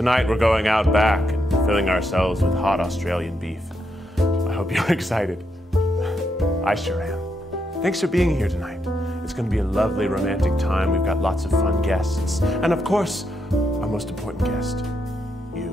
Tonight we're going out back and filling ourselves with hot Australian beef. I hope you're excited. I sure am. Thanks for being here tonight. It's going to be a lovely romantic time. We've got lots of fun guests. And of course, our most important guest, you.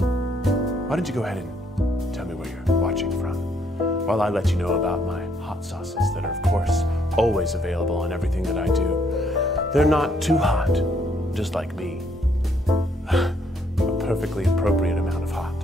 Why don't you go ahead and tell me where you're watching from while I let you know about my hot sauces that are, of course, always available on everything that I do. They're not too hot, just like me. Perfectly appropriate amount of hot.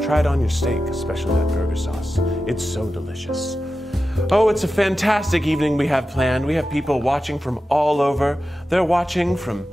Try it on your steak, especially that burger sauce. It's so delicious. Oh, it's a fantastic evening we have planned. We have people watching from all over. They're watching from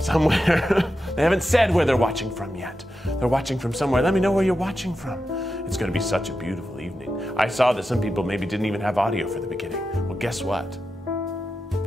somewhere. they haven't said where they're watching from yet. They're watching from somewhere. Let me know where you're watching from. It's going to be such a beautiful evening. I saw that some people maybe didn't even have audio for the beginning. Well, guess what?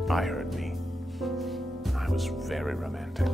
I heard me. I was very romantic.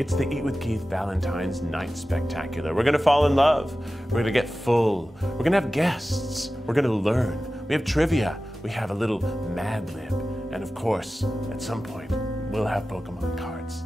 It's the Eat with Keith Valentine's Night Spectacular. We're going to fall in love. We're going to get full. We're going to have guests. We're going to learn. We have trivia. We have a little Mad Lib. And of course, at some point, we'll have Pokemon cards.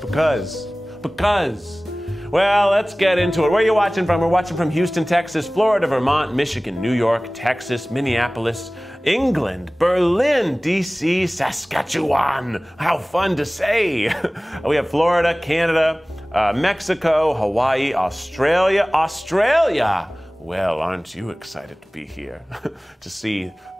because, because, well, let's get into it. Where are you watching from? We're watching from Houston, Texas, Florida, Vermont, Michigan, New York, Texas, Minneapolis, England, Berlin, DC, Saskatchewan. How fun to say. we have Florida, Canada, uh, Mexico, Hawaii, Australia, Australia. Well, aren't you excited to be here to see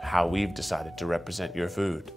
how we've decided to represent your food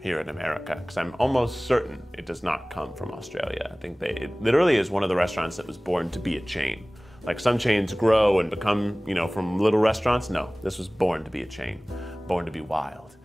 here in America? Because I'm almost certain it does not come from Australia. I think they, it literally is one of the restaurants that was born to be a chain. Like some chains grow and become, you know, from little restaurants. No, this was born to be a chain, born to be wild.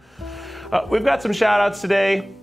Uh, we've got some shout outs today.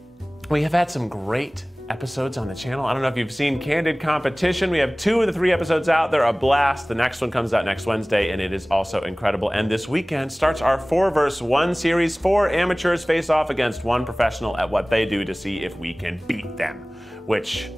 We have had some great episodes on the channel. I don't know if you've seen Candid Competition. We have two of the three episodes out. They're a blast. The next one comes out next Wednesday, and it is also incredible. And this weekend starts our four verse one series. Four amateurs face off against one professional at what they do to see if we can beat them, which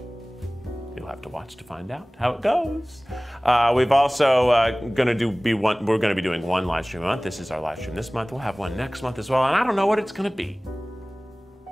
you'll have to watch to find out how it goes. Uh, we've also uh, gonna do be one. We're gonna be doing one live stream a month. This is our live stream this month. We'll have one next month as well, and I don't know what it's gonna be.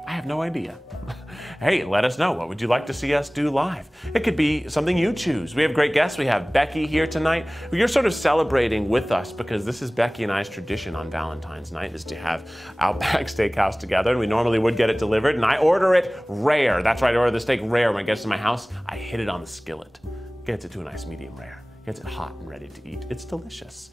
I have no idea. hey, let us know. What would you like to see us do live? It could be something you choose. We have great guests. We have Becky here tonight. You're sort of celebrating with us because this is Becky and I's tradition on Valentine's night is to have Outback Steakhouse together. And we normally would get it delivered. And I order it rare. That's right, I order the steak rare. When it gets to my house, I hit it on the skillet. Gets it to a nice medium rare. Gets it hot and ready to eat. It's delicious.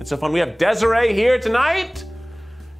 It's so fun. We have Desiree here tonight.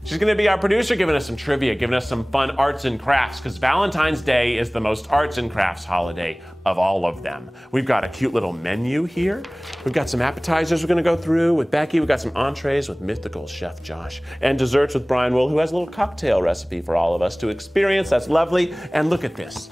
She's gonna be our producer, giving us some trivia, giving us some fun arts and crafts, because Valentine's Day is the most arts and crafts holiday of all of them. We've got a cute little menu here. We've got some appetizers we're gonna go through with Becky. We've got some entrees with mythical Chef Josh, and desserts with Brian Will, who has a little cocktail recipe for all of us to experience. That's lovely. And look at this.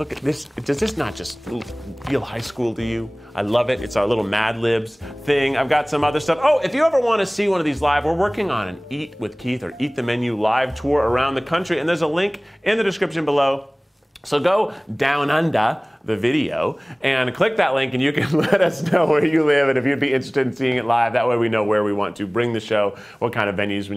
Look at this. Does this not just feel high school to you? I love it. It's our little Mad Libs thing. I've got some other stuff. Oh, if you ever want to see one of these live, we're working on an Eat with Keith or Eat the Menu live tour around the country, and there's a link in the description below. So go down under the video and click that link and you can let us know where you live and if you'd be interested in seeing it live. That way we know where we want to bring the show, what kind of venues we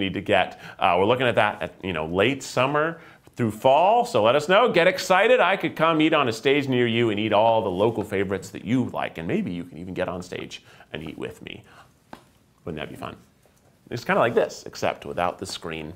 need to get. Uh, we're looking at that at you know late summer through fall. So let us know. Get excited. I could come eat on a stage near you and eat all the local favorites that you like. And maybe you can even get on stage and eat with me. Wouldn't that be fun? It's kind of like this, except without the screen.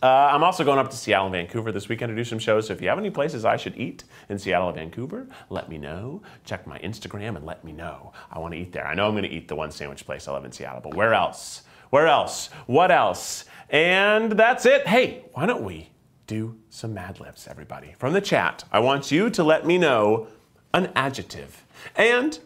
Uh, I'm also going up to Seattle and Vancouver this weekend to do some shows. So if you have any places I should eat in Seattle and Vancouver, let me know. Check my Instagram and let me know. I want to eat there. I know I'm going to eat the one sandwich place I love in Seattle, but where else? Where else? What else? And that's it. Hey, why don't we do some Mad Libs, everybody. From the chat, I want you to let me know an adjective. And,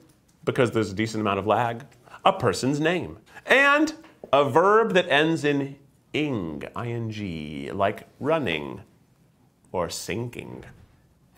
because there's a decent amount of lag, a person's name. And a verb that ends in ing, ing, like running or sinking.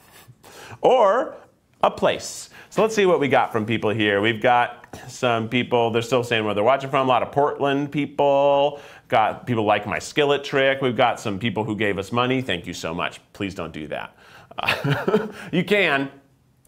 or a place. So let's see what we got from people here. We've got some people, they're still saying where they're watching from, a lot of Portland people. Got people like my skillet trick. We've got some people who gave us money. Thank you so much. Please don't do that. Uh, you can,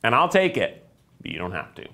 and I'll take it, but you don't have to.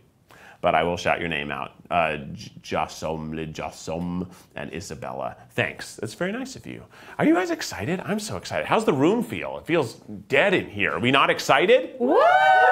But I will shout your name out. Uh, Jasom, Jasom, and Isabella. Thanks. That's very nice of you. Are you guys excited? I'm so excited. How's the room feel? It feels dead in here. Are we not excited? Woo!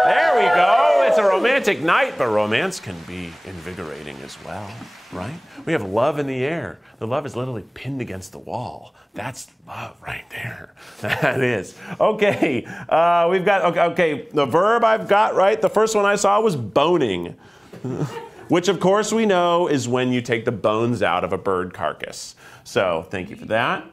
There we go. It's a romantic night, but romance can be invigorating as well, right? We have love in the air. The love is literally pinned against the wall. That's love right there. That is. Okay, uh, we've got, okay, okay, the verb I've got right, the first one I saw was boning, which of course we know is when you take the bones out of a bird carcass. So thank you for that.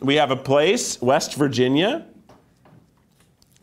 We have a place, West Virginia.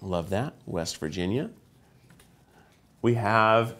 Love that, West Virginia. We have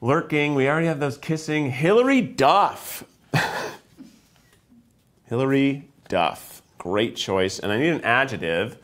lurking, we already have those kissing. Hilary Duff. Hilary Duff. Great choice. And I need an adjective.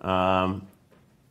Um,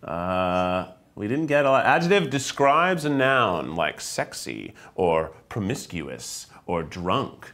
uh, we didn't get a lot. Adjective describes a noun like sexy or promiscuous or drunk.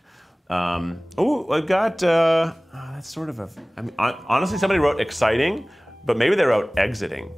Um, oh, I've got, uh, oh, that's sort of a, I mean, honestly, somebody wrote exciting, but maybe they wrote exiting.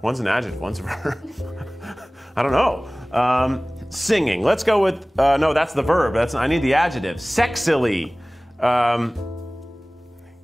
One's an adjective, one's a verb. I don't know. Um, singing. Let's go with, uh, no, that's the verb. That's I need the adjective. Sexily. Um,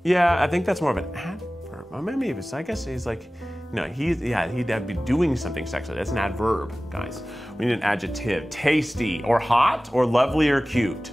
yeah, I think that's more of an adverb. Or maybe it's, I guess he's like, no, he's, yeah, he'd be doing something sexually. That's an adverb, guys. We need an adjective. Tasty, or hot, or lovely, or cute.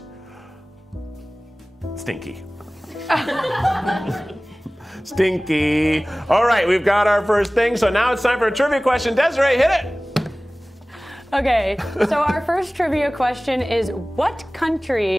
Stinky. Stinky. All right, we've got our first thing. So now it's time for a trivia question. Desiree, hit it. Okay, so our first trivia question is what country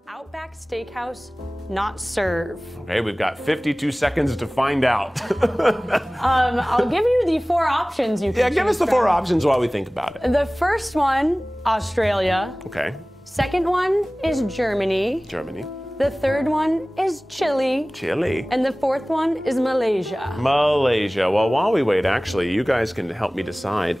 Outback Steakhouse not serve? Okay, we've got 52 seconds to find out. um, I'll give you the four options you can Yeah, give us the from. four options while we think about it. The first one, Australia. Okay. Second one is Germany. Germany. The third one is Chile. Chile. And the fourth one is Malaysia. Malaysia. Well, while we wait, actually, you guys can help me decide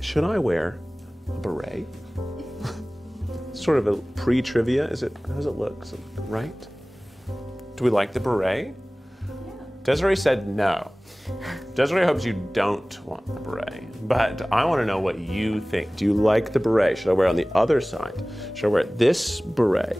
should I wear a beret. Sort of a pre-trivia. Is it? How does it look? It, right? Do we like the beret? Yeah. Desiree said no. Desiree hopes you don't want the beret, but I want to know what you think. Do you like the beret? Should I wear it on the other side? Should I wear this beret?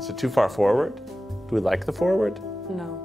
Is it too far forward? Do we like the forward? No.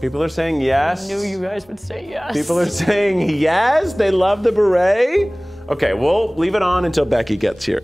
People are saying yes. I knew you guys would say yes. People are saying yes. They love the beret. Okay, we'll leave it on until Becky gets here.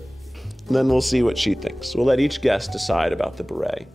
And then we'll see what she thinks. We'll let each guest decide about the beret.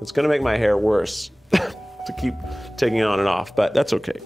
It's to make my hair worse to keep taking it on and off, but that's okay.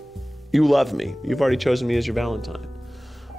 You love me. You've already chosen me as your Valentine.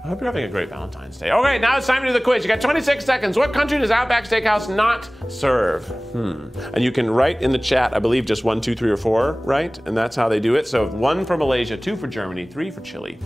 I hope you're having a great Valentine's Day. Okay, now it's time to do the quiz. You got 26 seconds. What country does Outback Steakhouse not serve? Hmm. And you can write in the chat, I believe, just one, two, three, or four, right? And that's how they do it. So one for Malaysia, two for Germany, three for Chile,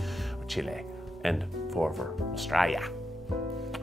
Chile, and for Australia.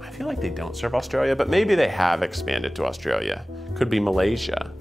I feel like they don't serve Australia, but maybe they have expanded to Australia. Could be Malaysia.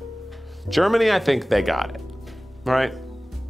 Germany, I think they got it. Right?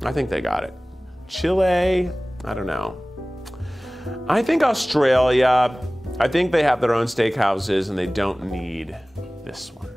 I think they got it. Chile, I don't know. I think Australia, I think they have their own steakhouses and they don't need this one.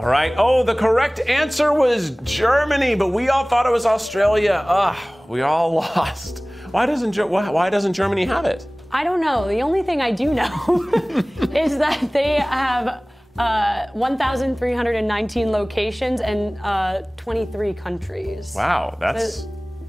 All right. Oh, the correct answer was Germany, but we all thought it was Australia. Ugh we all lost. Why doesn't, why doesn't Germany have it? I don't know. The only thing I do know is that they have uh, 1,319 locations and uh, 23 countries. Wow, that's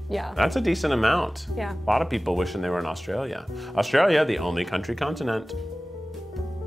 yeah, that's a decent amount. Yeah, a lot of people wishing they were in Australia. Australia, the only country continent.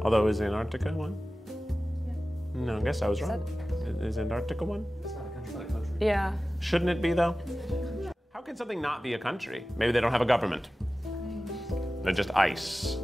Although is Antarctica one? Yeah. No, I guess I was wrong. Is, is Antarctica one? It's not a country. It's not a country. Yeah. Shouldn't it be though? How can something not be a country? Maybe they don't have a government. They're just ice.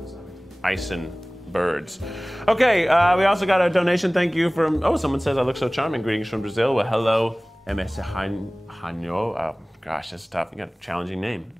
Ice and birds. Okay, uh, we also got a donation. Thank you from, oh, someone says I look so charming. Greetings from Brazil. Well, hello, Hanyo. Oh, gosh, that's tough. You got a challenging name.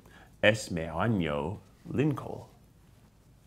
Esmeranyo Lincoln.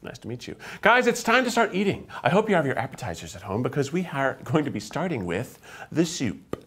Nice to meet you. Guys, it's time to start eating. I hope you have your appetizers at home because we are going to be starting with the soup.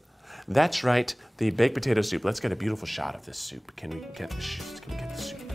That's right, the baked potato soup. Let's get a beautiful shot of this soup. Can we get the Can we get the soup?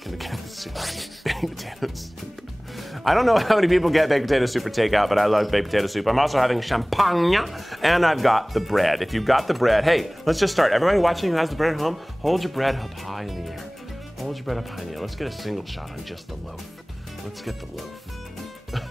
Can we get the soup? baked potato soup. I don't know how many people get baked potato soup for takeout, but I love baked potato soup. I'm also having champagne, and I've got the bread. If you've got the bread, hey, let's just start. Everybody watching who has the bread at home, hold your bread up high in the air. Hold your bread up high in the air. Let's get a single shot on just the loaf. Let's get the loaf.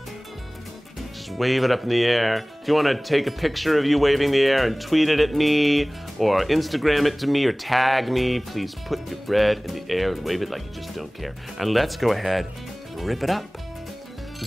just wave it up in the air. If you want to take a picture of you waving the air and tweet it at me, or Instagram it to me, or tag me, please put your bread in the air and wave it like you just don't care. And let's go ahead and rip it up.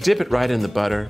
Dip it right in the butter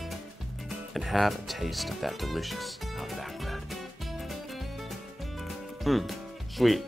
and have a taste of that delicious Outback bread. Mmm, sweet.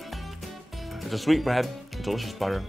It's a sweet bread, delicious butter.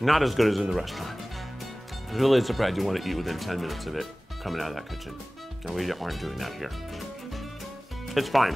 Not as good as in the restaurant. Really, it's a bread you want to eat within 10 minutes of it coming out of that kitchen. And we aren't doing that here. It's fine.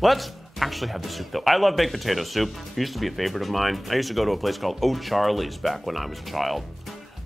Let's actually have the soup though. I love baked potato soup. It used to be a favorite of mine. I used to go to a place called O'Charlie's back when I was a child.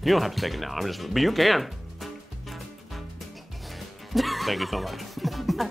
You don't have to take it now. I'm just, but you can. Thank you so much.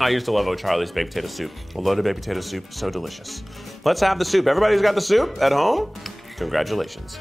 I used to love O'Charlie's baked potato soup. A loaded baked potato soup, so delicious. Let's have the soup. Everybody's got the soup at home? Congratulations.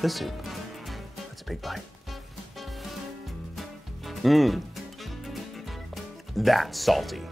The soup. That's a big bite. Mmm. That's salty.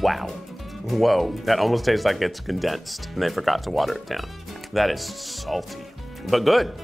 Wow. Whoa. That almost tastes like it's condensed and they forgot to water it down. That is salty, but good.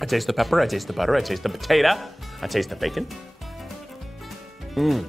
I taste the pepper, I taste the butter, I taste the potato, I taste the bacon. Mmm.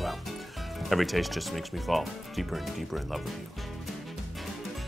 Wow. Every taste just makes me fall deeper and deeper in love with you.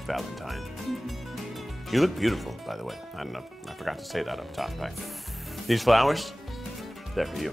Valentine. You look beautiful, by the way. I don't know. I forgot to say that up top. Right? These flowers, they're for you.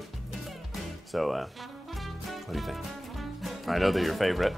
So, uh, what do you think? I know they're your favorite.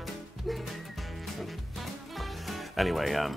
Anyway, um,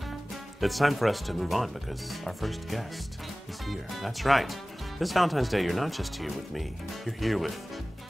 it's time for us to move on because our first guest is here. That's right. This Valentine's Day, you're not just here with me, you're here with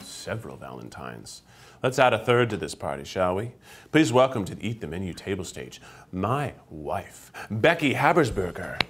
several Valentines. Let's add a third to this party, shall we? Please welcome to the Eat the Menu table stage my wife, Becky Habersberger.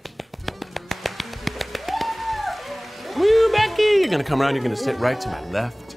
Woo, Becky! You're gonna come around, you're gonna sit right to my left.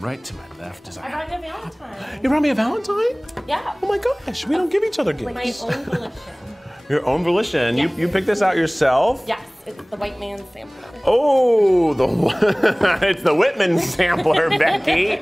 Right to my left as I. I brought you a Valentine. You brought me a Valentine? Yeah. Oh my gosh, we don't give each other gifts. My own volition. Your own volition. You, you picked this out yourself? Yes, it's the white man sampler. Oh, the it's the Whitman sampler, Becky.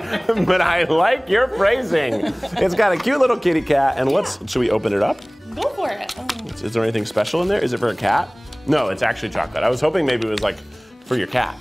but I like your phrasing. It's got a cute little kitty cat, and let's. Should we open it up? Go for it. Oh, Is there anything special in there? Is it for a cat? No, it's actually chocolate. I was hoping maybe it was like for your cat.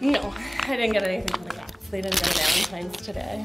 no, I didn't get anything for the cats. They didn't get a Valentine's today.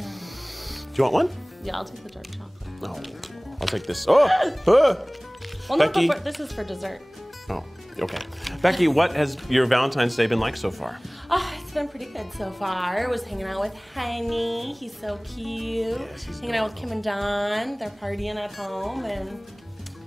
Do you want one? Yeah, I'll take the dark chocolate. No. I'll take this. Oh, ah. Well, no, Becky? for, this is for dessert. Oh, okay. Becky, what has your Valentine's Day been like so far? Oh, it's been pretty good so far. Was hanging out with Honey. He's so cute. Yes, he's hanging out with Kim and Don. They're partying at home, and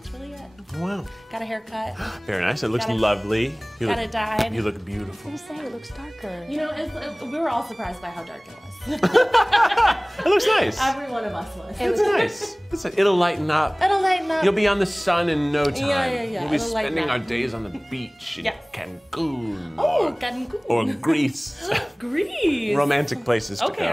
it's really good. Wow. Got a haircut. Very nice. It looks Got it. lovely. You Got look, it dyed. You look beautiful. You say it looks darker. You know, it's, it, we were all surprised by how dark it was. It looks nice. Every one of us was. It's nice. It's a- it'll lighten up. It'll lighten up. You'll be on the sun in no time. Yeah, yeah, yeah. We'll be It'll spending our days on the beach in Yes. Cancun Oh, or, Cancun. or Greece. Grease. Romantic places to Okay, go.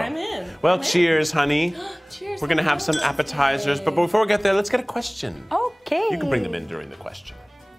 I'm in. Well, I'm in. cheers, honey. Cheers. We're gonna have some appetizers, but before we get there, let's get a question. Okay. You can bring them in during the question.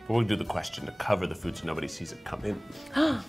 But We'll do the question to cover the food so nobody sees it come in.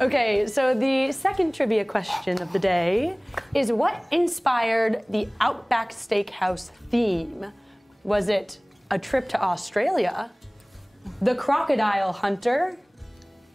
Okay, so the second trivia question of the day is what inspired the Outback Steakhouse theme? Was it a trip to Australia, the Crocodile Hunter,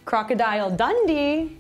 Crocodile Dundee,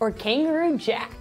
or Kangaroo Jack?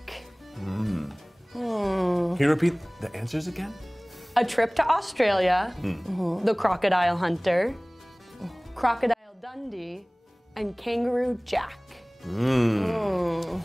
Hmm. Hmm. Can you repeat the answers again? A trip to Australia, hmm. the Crocodile Hunter, Crocodile Dundee, and Kangaroo Jack. Hmm.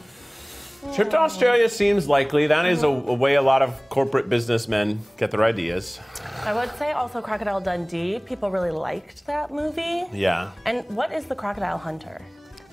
Trip to Australia seems likely. That is a, a way a lot of corporate businessmen get their ideas. I would say also Crocodile Dundee. People really liked that movie. Yeah. And what is the Crocodile Hunter?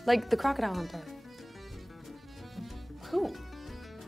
Like the Crocodile Hunter. Who?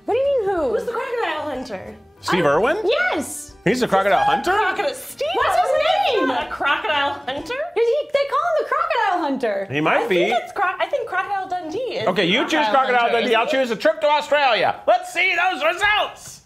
What do you mean who? Who's the Crocodile Hunter? Steve Irwin? Yes! He's the crocodile hunter? Crocodile Steve. What's his name? A Crocodile Hunter? He, they call him the Crocodile Hunter. He might I be. think it's Cro- I think Crocodile Dundee is. Okay, the you choose Crocodile Hunter, Dundee. I'll isn't choose a trip to Australia. Let's see those results.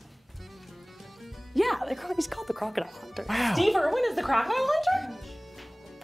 Yeah, they're he's called the crocodile hunter. Wow. Steve Irwin is the crocodile hunter?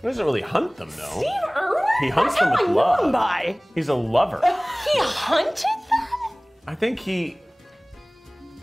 He doesn't really hunt them though. Steve Irwin? He hunts That's them how I with him love. by. He's a lover. He hunted them? I think he.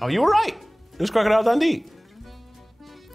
Oh, you were right. It was Crocodile Dundee.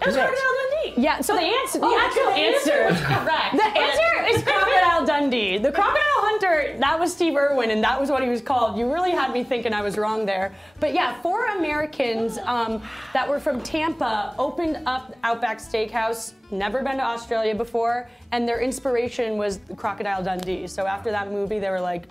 It was Crocodile Dundee. Yeah, so the answer, the Oh, actual the answer, is correct. the answer is Crocodile Dundee. The Crocodile Hunter, that was Steve Irwin, and that was what he was called. You really had me thinking I was wrong there. But yeah, four Americans um, that were from Tampa opened up Outback Steakhouse, never been to Australia before, and their inspiration was Crocodile Dundee. So after that movie, they were like,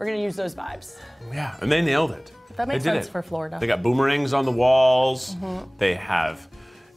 we're gonna use those vibes. Yeah, and they nailed it. That makes They did sense it. for Florida. They got boomerangs on the walls. Mm-hmm. They have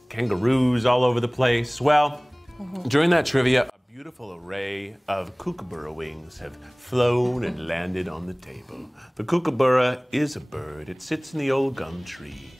kangaroos all over the place. Well, mm-hmm. during that trivia, a beautiful array of kookaburra wings have flown and landed on the table. The kookaburra is a bird. It sits in the old gum tree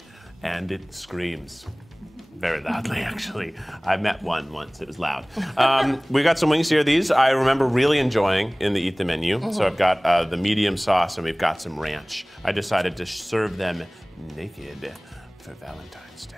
and it screams very loudly, actually. I met one once, it was loud. Um, we got some wings here. These I remember really enjoying in the Eat the menu. So I've got uh, the medium sauce and we've got some ranch. I decided to serve them naked for Valentine's Day.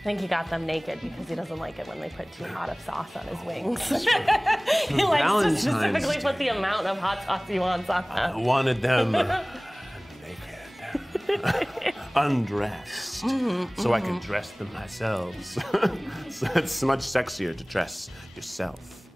I think he got them naked because he doesn't like it when they put too hot of sauce on his wings. he likes Valentine's to specifically Day. put the amount of hot sauce he wants on I them. wanted them undressed, mm-hmm. so I can mm-hmm. dress them myself. so it's much sexier to dress yourself.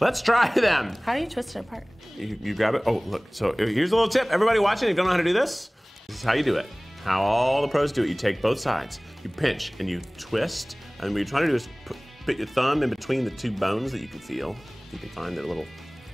Let's try them. How do you twist it apart? You, you grab it. Oh, look. So here's a little tip. Everybody watching, if you don't know how to do this, this is how you do it. How all the pros do it. You take both sides, you pinch, and you twist. And what you're trying to do is put, put your thumb in between the two bones that you can feel. You can find that little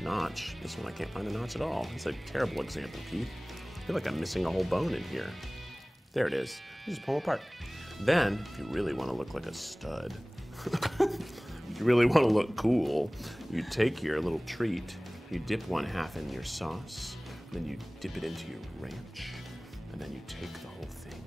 notch. This one, I can't find a notch at all. It's a terrible example, Keith. I feel like I'm missing a whole bone in here. There it is. You just pull them apart. Then, if you really want to look like a stud, if you really want to look cool, you take your little treat, you dip one half in your sauce, then you dip it into your ranch, and then you take the whole thing.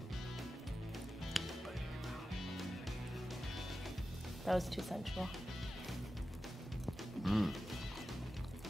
put it in your mouth. That was too sensual. Mm.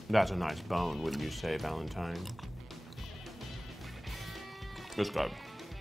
That's a nice bone, wouldn't you say, Valentine? It's good.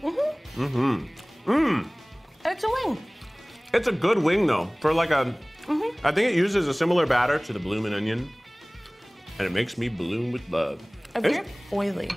Mhm. Mhm. Mmm. It's a wing. It's a good wing though, for like a. Mm-hmm. I think it uses a similar batter to the bloomin' onion, and it makes me bloom with love. It's- very oily.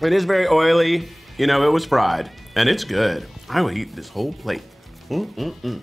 It is very oily. You know, it was fried, and it's good. I would eat this whole plate. Mm, mm,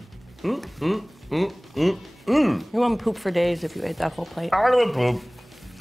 you wouldn't poop for days if you ate that whole plate. I would poop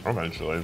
eventually.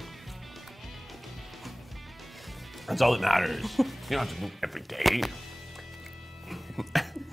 That's all that matters. you don't have to poop every day.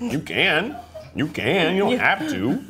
you can. You can. You don't have to.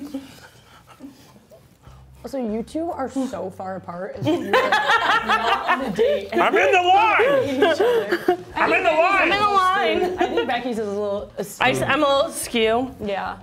Also, you two are so far apart. As if you were not on a date. I'm in the line. I'm in the line. In a line. I think Becky's is a little. I, am a little skew. yeah.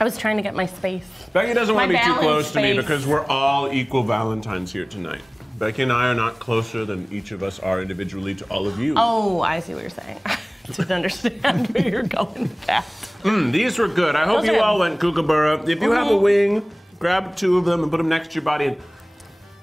I was trying to get my space. Becky doesn't want to be too balance close to me because we're all equal Valentines here tonight. Becky and I are not closer than each of us are individually to all of you. Oh, I see what you're saying. I didn't understand where you're going with that. Mm, these were good. I hope Those you are all went kookaburra. If you have a wing, grab two of them and put them next to your body and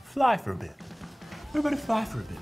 fly for a bit. Everybody fly for a bit.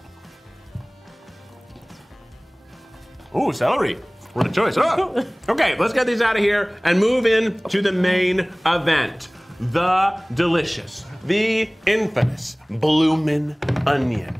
Ooh, celery. What a choice. Oh. Okay, let's get these out of here and move in to the main event. The delicious, the infamous bloomin' onion.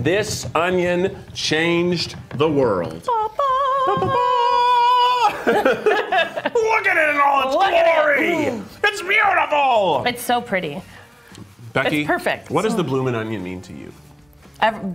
This onion changed the world. Look at it in all its Look glory! Mm. It's beautiful! It's so pretty. Becky, it's perfect. What does the mm. bloomin' onion mean to you?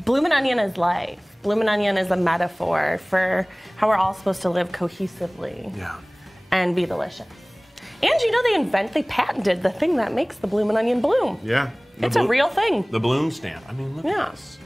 Bloomin' onion is life. Bloomin' onion is a metaphor for how we're all supposed to live cohesively Yeah. and be delicious. And you know they invent, they patented the thing that makes the bloomin' onion bloom. Yeah. It's a real thing. The bloom stand. I mean, look Yeah. at this.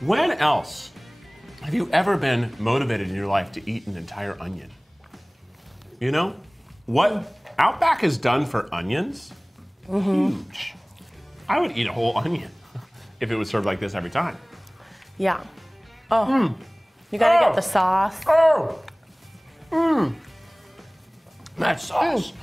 When else have you ever been motivated in your life to eat an entire onion? You know? What Outback has done for onions? Mm-hmm. Huge. I would eat a whole onion if it was served like this every time. Yeah. Oh. Hmm. You gotta Oh. get the sauce. Oh! Mmm. That sauce. Hmm.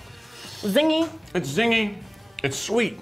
Zingy. It's zingy. It's sweet.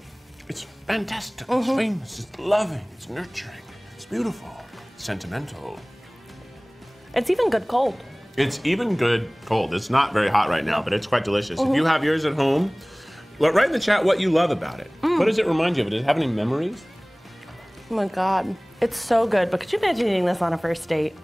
It's fantastic. It's mm-hmm. famous. It's loving. It's nurturing. It's beautiful. It's sentimental. It's even good cold. It's even good cold. It's not very hot right now, but it's quite delicious. If mm-hmm. you have yours at home, let- write in the chat what you love about it. Mm. What does it remind you of? Does it have any memories? Oh my god. It's so good, but could you imagine eating this on a first date?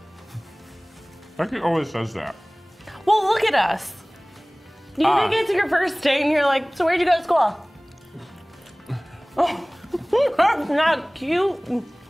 Becky always says that. Well, look at us. You Ah. think it's your first date and you're like, so where'd you go to school? Oh, that's not cute.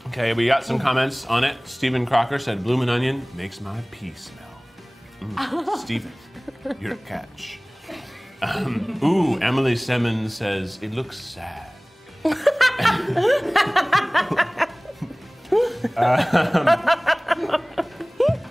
Okay, we got some comments on it. Stephen Crocker said, "Bloomin' onion makes my pee smell." Mm, Stephen, you're a catch. Um, ooh, Emily Simmons says, "It looks sad."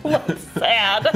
Looks Sad.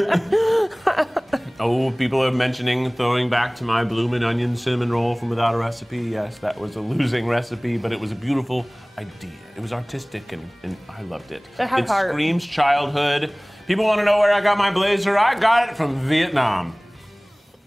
Oh, people are mentioning throwing back to my bloomin' onion cinnamon roll from Without a Recipe. Yes, that was a losing recipe, but it was a beautiful idea. It was artistic and, and I loved it. It it screams childhood. People want to know where I got my blazer. I got it from Vietnam.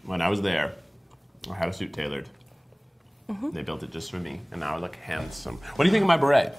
When I was there, I had a suit tailored. Mm-hmm. They built it just for me, and now I look handsome. What do you think of my beret?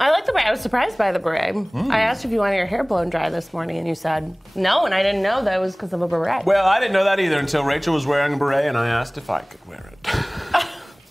I like the beret. I was surprised by the beret. Hmm. I asked if you wanted your hair blown dry this morning, and you said no, and I didn't know that was because of a beret. Well, I didn't know that either until Rachel was wearing a beret, and I asked if I could wear it.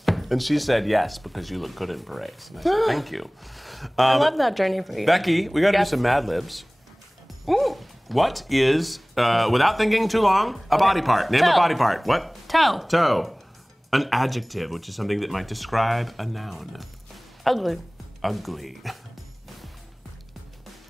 and she said yes because you look good in berets. And I said thank you. I love that journey for you. Becky, we got to Yes. do some Mad Libs. Ooh, What is, uh, without thinking too long, a body part? Name a body part. What? toe. Toe. An adjective, which is something that might describe a noun. Ugly. Ugly.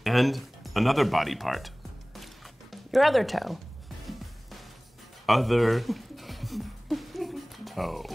And another body part. Your other toe. Other toe.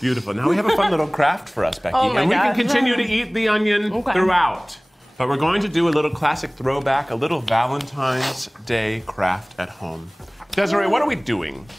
Beautiful. Now we have a fun little craft for us, Becky. Oh and we God. can continue to eat the onion Okay. throughout. But we're going to do a little classic throwback, a little Valentine's Day craft at home. Desiree, what are we doing?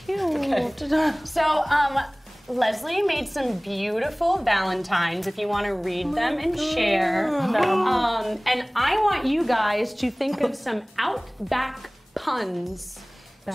So, um, Leslie made some beautiful Valentines if you want to read them and share. Um, and I want you guys to think of some Outback puns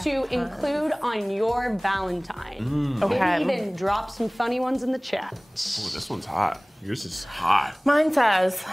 to include on your Valentine. Okay. Maybe even drop some funny ones in the chat. Oh, this one's hot. Yours is hot. Mine says,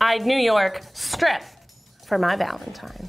I'd New York strip for my Valentine.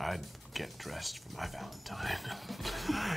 I'd get dressed for my Valentine.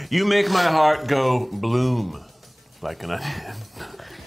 you make my heart go bloom like an onion.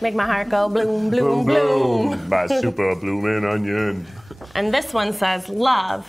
Make my heart go bloom, bloom, bloom. bloom. My super blooming onion. And this one says, love,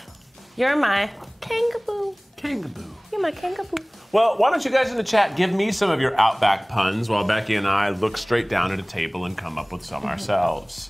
you're my kangaboo. Kangaboo. You're my kangaboo. Well, why don't you guys in the chat give me some of your Outback puns while Becky and I look straight down at a table and come up with some ourselves.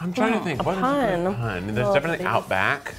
I'm trying to think. a What is a pun. pun? There's Well, definitely please. Outback.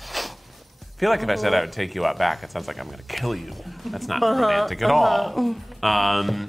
I feel like if I said I would take you out back, it sounds like I'm going to kill you. That's not Uh-huh, romantic at all. Um,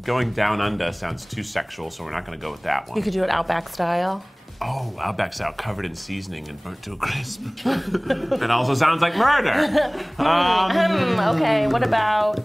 going down under sounds too sexual, so we're not going to go with that one. You could do it Outback style. Oh, Outback's out covered in seasoning and burnt to a crisp. that also sounds like murder. Hmm, okay, what about,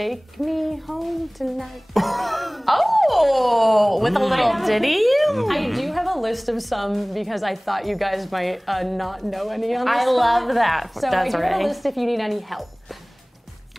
Take me home tonight. oh, with a little ditty? I do have a list of some because I thought you guys might uh, not know any on this. I love that, So I do have a list if you need any help.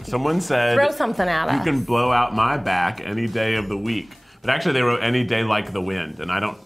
Someone said Throw something at you us. can blow out my back any day of the week. But actually, they wrote any day like the wind, and I don't,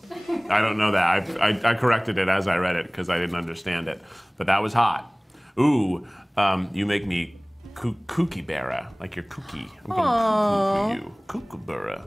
I don't know that. I, I, I corrected it as I read it because I didn't understand it. But that was hot. Ooh, um, you make me koo- kooky like you're kooky. I'm gonna cuckoo you, kookaburra.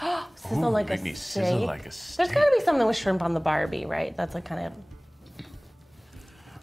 Sizzle like a make me sizzle steak. like a There's steak. got to be something with shrimp on the Barbie, right? That's like kind of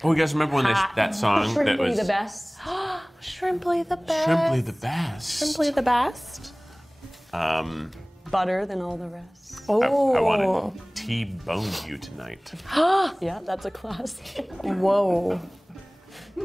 Oh, you guys remember when they, that song that Shrimply was the best. shrimply the best. Shrimply the best? Shrimply the best. Um. Butter than all the rest. I, Oh, I want to T-bone you tonight. Yeah, that's a classic. whoa.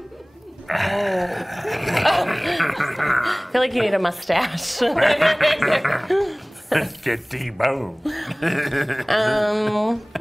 Oh. I feel like you need a mustache. Get T-bone.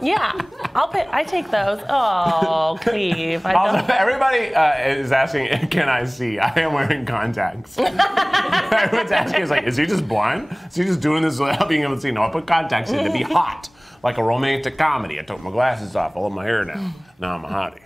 yeah, I'll pay, I take those. Oh, Cleve. I Also, don't. everybody uh, is asking, can I see? I am wearing contacts. Everyone's asking, is like, is he just blind? Is he just doing this without being able to see? No, I put contacts in to be hot, like a romantic comedy. I took my glasses off. I love my hair now. Now I'm a hottie.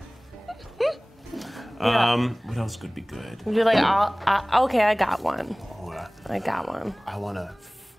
Um, what else could be good? Would you like? I'll, I, okay, I got one. Oh, uh, I got one. I want to.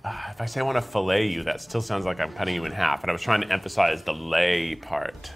Uh, if I say I want to fillet you, that still sounds like I'm cutting you in half. And I was trying to emphasize the lay part.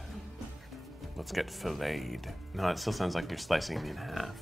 Let's get filleted. No, it still sounds like you're slicing me in half.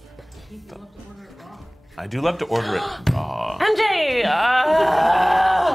I do love to order it raw. MJ, uh,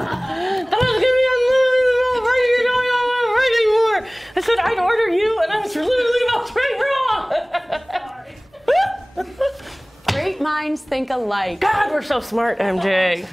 that was gonna be unbelievable. Why are you going on right anymore? I said I'd order you, and I was literally about to write wrong. Great minds think alike. God, we're so smart, MJ.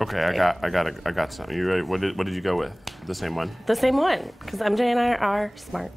Okay, I got, I got, a, I got some. You ready? What did, what did you go with? The same one. The same one, because MJ and I are smart.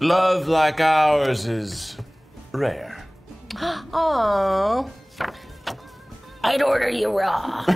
Love like ours is rare. Aww. I'd order you raw.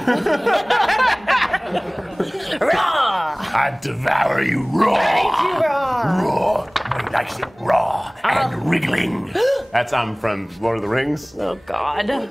raw. I'd devour you raw. Raw. Raw. He likes it raw and wriggling. That's I'm from Lord of the Rings. Oh God.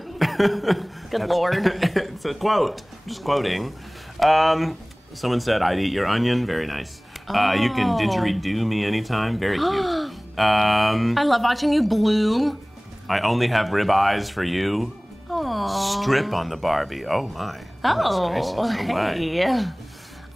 Good lord. it's a quote. I'm just quoting. Um, someone said, I'd eat your onion. Very nice. Uh, you can didgeridoo me anytime. Very cute. um, I love watching you bloom. I only have rib eyes for you. Strip on the Barbie. Oh my. Oh, Oh, my. hey.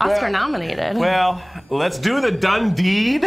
Oscar nominated. Well, let's do the done deed.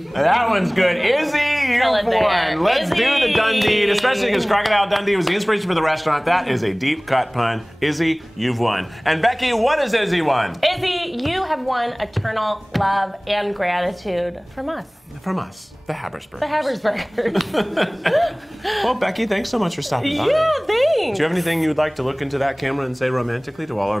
That one's good. Izzy, there. one. Let's do the Dundee, especially because Crocodile Dundee was the inspiration for the restaurant. That is a deep cut pun. Izzy, you've won. And Becky, what has Izzy won? Izzy, you have won eternal love and gratitude from us, From us, the Habersburg. the Habersbergers. Well, Becky, thanks so much for stopping by. yeah, thanks. Do you have anything you'd like to look into that camera and say romantically to all our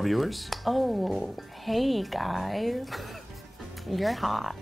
viewers? Oh, hey guys. You're hot.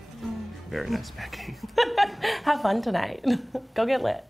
Very nice, Becky. Have fun tonight. Go get lit.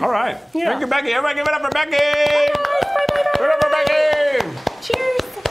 All right. Yeah. Thank you, Becky. Everybody give it up for Becky. Bye, bye, bye, Give it up for Becky. Cheers.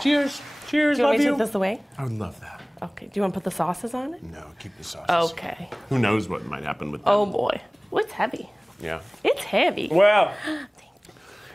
Cheers. Cheers. Do you want Love me to you. take this away? I would love that. Okay. Do you want to put the sauces on it? No, keep the sauces. Okay. Who knows what might happen with oh, them? Oh boy. Well, heavy. Yeah. It's heavy. Well,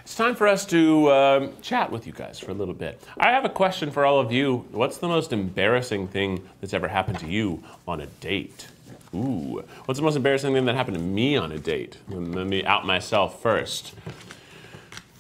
it's time for us to um, chat with you guys for a little bit. I have a question for all of you. What's the most embarrassing thing that's ever happened to you on a date? Ooh. What's the most embarrassing thing that happened to me on a date? Let me out myself first.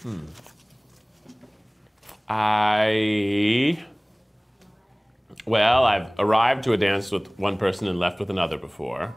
Hmm. I. Well, I've arrived to a dance with one person and left with another before.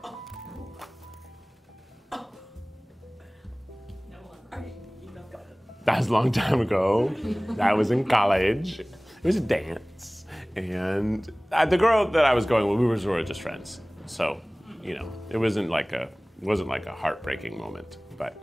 That was a long time ago. I was in college. It was a dance. And the girl that I was going with, we were sort of just friends. So, you know, it wasn't like a it wasn't like a heartbreaking moment, but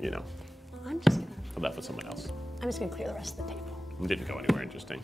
you know, I'm just gonna, I left with someone else. I'm just gonna clear the rest of the table. Didn't go anywhere interesting.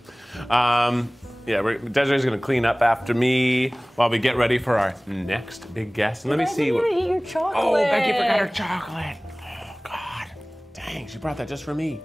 Um, yeah, we're, Desiree's gonna clean up after me while we get ready for our next big guest. And let me see what. gonna eat your chocolate. Oh, Becky forgot her chocolate. Oh, God. Dang, she brought that just for me.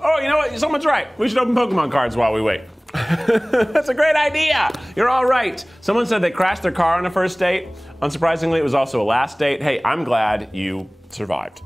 Oh, you know what? Someone's right. We should open Pokemon cards while we wait. That's a great idea. You're all right. Someone said they crashed their car on a first date. Unsurprisingly, it was also a last date. Hey, I'm glad you survived.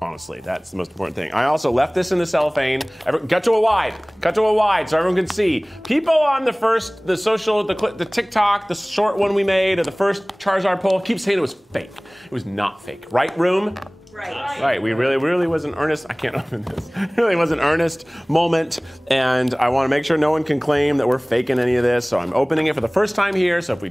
Honestly, that's the most important thing. I also left this in the cellophane. Every, cut to a wide. Cut to a wide so everyone can see. People on the first, the social, the, the TikTok, the short one we made, or the first Charizard poll keep saying it was fake. It was not fake. Right, room? Right. Right, we really, really was an earnest. I can't open this. really was an earnest moment, and I want to make sure no one can claim that we're faking any of this. So I'm opening it for the first time here. So if we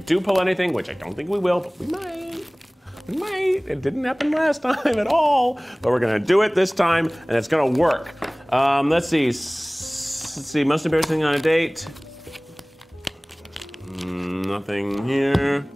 do pull anything, which I don't think we will, but we might, we might. It didn't happen last time at all, but we're gonna do it this time, and it's gonna work. Um, let's see. Let's see. Most embarrassing on a date. Mm, nothing here.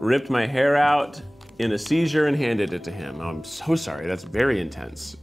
Ripped my hair out in a seizure and handed it to him. I'm so sorry. That's very intense.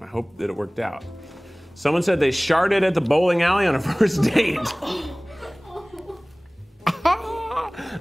I hope that it worked out. Someone said they sharded at the bowling alley on a first date.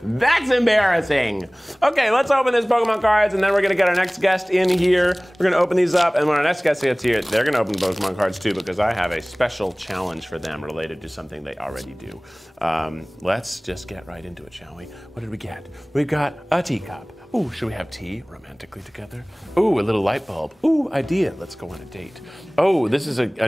That's embarrassing. Okay, let's open this Pokemon cards and then we're gonna get our next guest in here. We're gonna open these up and when our next guest gets here, they're gonna open Pokemon cards too because I have a special challenge for them related to something they already do. Um, let's just get right into it, shall we? What did we get? We've got a teacup. Ooh, should we have tea romantically together? Ooh, a little light bulb. Ooh, idea. Let's go on a date. Oh, this is a, a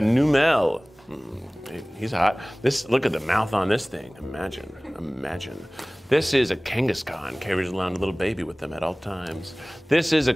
Numel. Mm, he's hot. This look at the mouth on this thing. Imagine, imagine. This is a Kangaskhan carries around a little baby with them at all times. This is a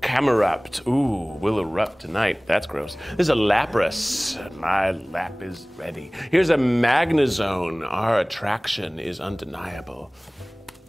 Camerupt. Ooh, will erupt tonight. That's gross. This is a Lapras. My lap is ready. Here's a Magnazone. Our attraction is undeniable.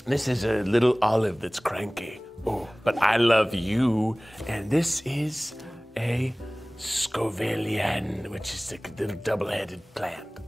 This is a little olive that's cranky. Oh, but I love you. And this is a Scovillain, which is a little double-headed plant.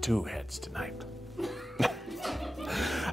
Two heads tonight.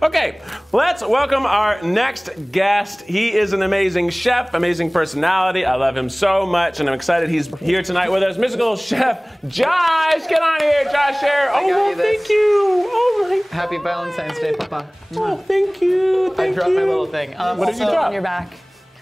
Okay, let's welcome our next guest. He is an amazing chef, amazing personality. I love him so much, and I'm excited he's here tonight with us. Mythical chef Josh, get on here, Josh Scherer. Oh, well, you thank you. Oh my. Happy Valentine's Day, Papa. Oh, thank you. Thank I dropped you. my little thing. Um, What did you also- drop? On your back.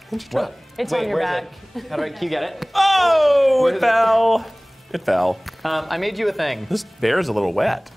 What'd you drop? It's Wait, on your back. it? How do I? Can you get it? Oh, Where it is it? fell. It fell. Um, I made you a thing. This bear's a little wet.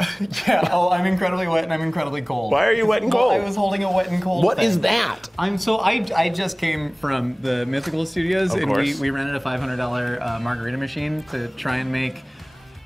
Yeah. Oh, I'm incredibly wet and I'm incredibly cold. Why are you wet and Well, cold? I was holding a wet and cold. What thing. is that? I'm so I, I just came from the Mythical Studios Of and we, we rented a $500 uh, margarita machine to try and make.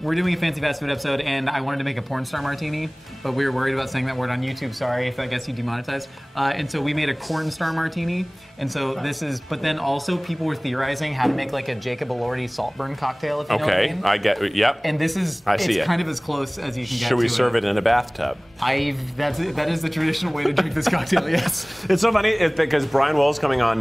We're doing a fancy fast food episode and I wanted to make a porn star martini, but we were worried about saying that word on YouTube. Sorry if I guess you demonetized. Uh, and so we made a corn star martini. And so this is, but then also people were theorizing how to make like a Jacob Elordi saltburn cocktail. If you know what I Okay, mean. I get. Yep. and this is I see it's it. kind of as close as you can get. Should we to serve it in a bathtub? I that's that is the traditional way to drink this cocktail. Yes. It's so funny it's because Brian Wool's coming on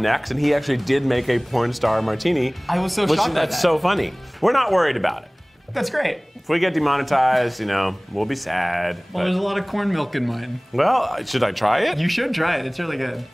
next, and he actually did make a porn star martini. I was so shocked by That's that. so funny. We're not worried about it. That's great. If we get demonetized, you know, we'll be sad. Well, but- there's a lot of corn milk in mine. well, should I try it? You should try it. It's really good.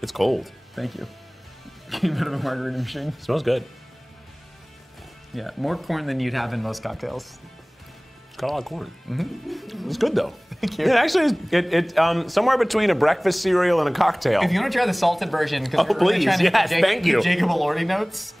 It's cold. Thank you. Came out of a margarita machine. smells good. Yeah, more corn than you'd have in most cocktails. It's got a lot of corn. Mm-hmm. It's good though. Thank you. Yeah, actually, is- it, it um, somewhere between a breakfast cereal and a cocktail. If you want to try the salted version, because Oh, we're really please. trying to Yes, get the thank you. Jacob Elordi notes,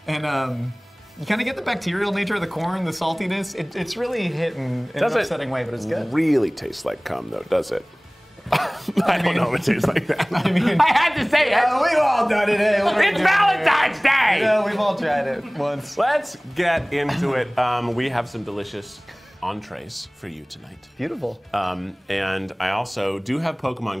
and um, you kind of get the bacterial nature of the corn, the saltiness. It, it's really hit in, in an Does it upsetting way, but it's good. really tastes like cum though, does it? I don't know if it tastes like that. I mean, I had to say it. yeah, we've all done it. Hey, what are we It's Valentine's here? Day. Yeah, we've all tried it once. Let's get into it. Um, we have some delicious entrees for you tonight. Beautiful. Um, and I also do have Pokemon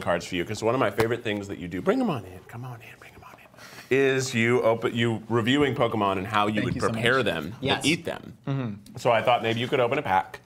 cards for you because one of my favorite things that you do, bring them on in, come on in, bring them on in, is you open, you reviewing Pokemon and how you Thank would you prepare much. them Yes. and eat them. Mm-hmm. So I thought maybe you could open a pack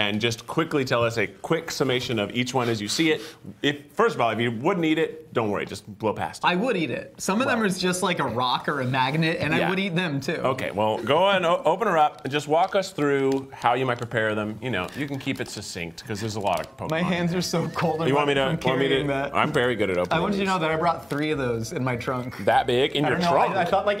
and just quickly tell us a quick summation of each one as you see it. If first of all, if you wouldn't eat it, don't worry, just blow past it. I would eat it. Some of them Well. is just like a rock or a magnet, and Yeah. I would eat them too. Okay, well, go and open her up and just walk us through how you might prepare them. You know, you can keep it succinct because there's a lot of Pokemon. My hands are so cold. You want me to? Want me to? that. I'm very good at opening. I want you to know that I brought three of those in my trunk. that big in your know. trunk. I, I thought like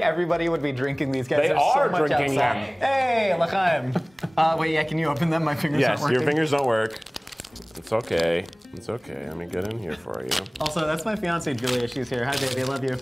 everybody would be drinking these guys. They There's are so drinking them. Hey, L'chaim. uh, wait, yeah. Can you open them? My fingers yes, your fingers don't work. It's okay. It's okay. Let me get in here for you. Also, that's my fiance Julia. She's here. Hi, baby. Love you.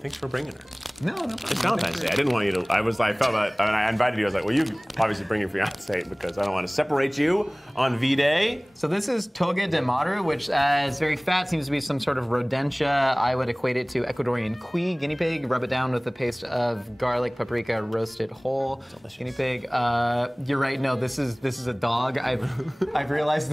Thanks for bringing her. No, no. It's Valentine's Day. I didn't want you to. I was. Like, I felt that. When I invited you, I was like, well, you obviously bring your fiance because I don't want to separate you on V Day. So this is toga de madre, which uh, is very fat, seems to be some sort of rodentia. I would equate it to Ecuadorian cuy, guinea pig. Rub it down with a paste of garlic, paprika, roasted whole. Guinea pig. Uh, you're right. No, this is this is a dog. I've I've realized.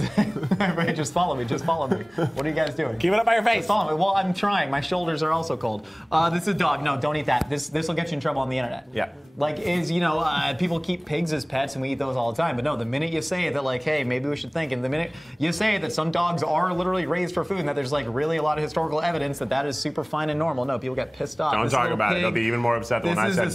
That, just follow me. Just follow me. What are you guys doing? Keep it up by your face. Just follow me. Well, I'm trying. My shoulders are also cold. Uh, this is a dog. No, don't eat that. This this will get you in trouble on the internet. Yeah. Like is you know uh, people keep pigs as pets and we eat those all the time. But no, the minute you say that like hey maybe we should think, and the minute you say that some dogs are literally raised for food and that there's like really a lot of historical evidence that that is super fine and normal, no, people get pissed off. Don't This talk about it. They'll be even more upset than when I said is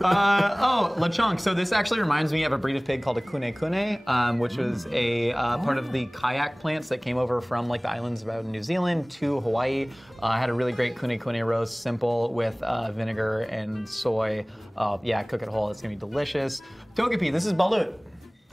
come. Oh, lechonk. So this actually reminds me of a breed of pig called a kune kune, um, which was a uh, part of the kayak plants that came over from like the islands about New Zealand to Hawaii. Uh, I had a really great kune kune roast, simple with uh, vinegar and soy. Uh, yeah, cook it whole. It's gonna be delicious. Togepi. This is balut.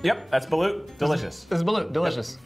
Yep, that's balut. Delicious. This is balut. Delicious.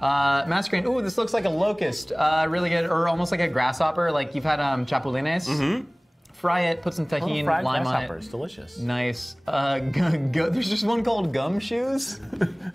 Uh, Masquerain. Ooh, this looks like a locust. Uh, really good, or almost like a grasshopper. Like you've had um, chapulines. Mm-hmm. Fry it. Put some tahini, fried lime on it. grasshoppers. Delicious. Nice. Uh, gu- gu- there's just one called Gumshoos.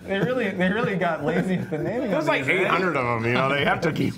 they really, they really got lazy with the naming. There's like these, eh? 800 of them. You know, they have to keep.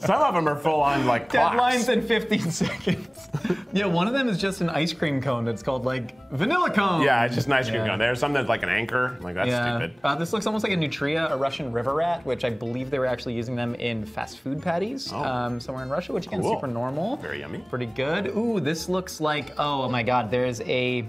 Some of them are full on like clocks. Deadlines in 15 seconds. Yeah, one of them is just an ice cream cone that's called like vanilla cone. yeah, it's just an ice cream Yeah. cone. There's something that's like an anchor. I'm like that's Yeah. stupid. Uh, this looks almost like a nutria, a Russian river rat, which I believe they were actually using them in fast food patties Oh. um, somewhere in Russia, which again, Cool. super normal. Very yummy. Pretty good. Ooh, this looks like, oh my god, there's a,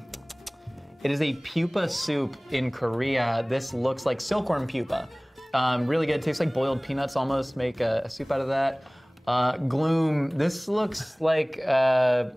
it is a pupa soup in Korea. This looks like silkworm pupa. Um, really good. It Tastes like boiled peanuts almost. Make a, a soup out of that. Uh, gloom. This looks like uh,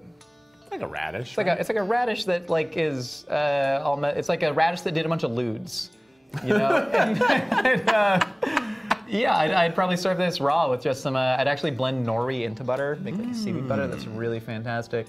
like a radish. it's like a it's like a radish that like is uh, all me- it's like a radish that did a bunch of lewds, you know. and, and, uh, yeah, I'd, I'd probably serve this raw with just some. Uh, I'd actually blend nori into butter, make like a seaweed butter. That's really fantastic.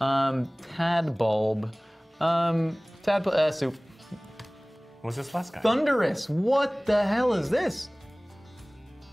Um, Tadbulb, um, tad uh, soup. What's this last guy? Thundurus. What the hell is this?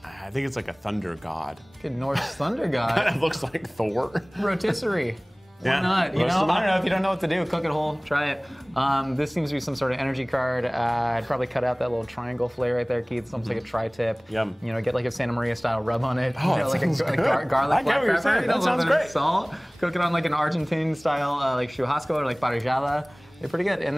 I think it's like a thunder god. Good Norse thunder god. It looks like Thor. rotisserie. Why Yeah, not? You roast know, I don't know if you don't know what to do, cook it whole, try it. Um, this seems to be some sort of energy card. Uh, I'd probably cut out that little triangle flare right there, Keith. It's almost like a tri-tip. Mm-hmm. Yum. You know, get like a Santa Maria style rub on it. Oh, you know, like a, good. gar- garlic I black pepper. saying. you know, That a little sounds bit of great. Salt. Cook it on like an Argentine style, uh, like churrasco or like parrillada. They're pretty good. And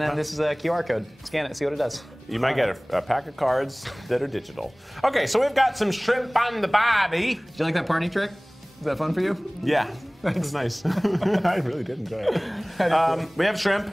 then this is a QR code. Scan it, see what it does. You might get a, a pack of cards that are digital. Okay, so we've got some shrimp on the barbie. Did you like that party trick? Is that fun for you? Yeah, that was nice. I really did enjoy it. Um, we have shrimp,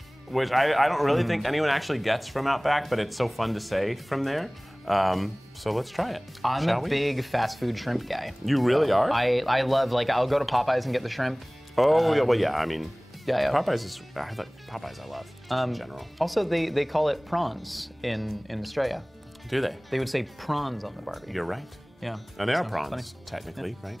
which I, I don't really think anyone actually gets from Outback, but it's so fun to say from there. Um, so let's try it. I'm shall a we? big fast food shrimp guy. You really are? I, I love like I'll go to Popeyes and get the shrimp. oh yeah, well yeah. I mean, Yeah, yeah. Popeyes is I like Popeyes. I love Um, in general. Also, they, they call it prawns in, in Australia. Do they? They would say prawns on the Barbie. You're right. Yeah. And they are prawns, funny. technically, right?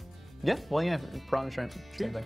Yeah, well, yeah, prawn shrimp, same thing.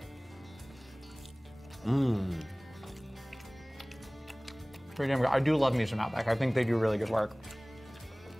Pretty damn good. I do love me some Outback. I think they do really good work.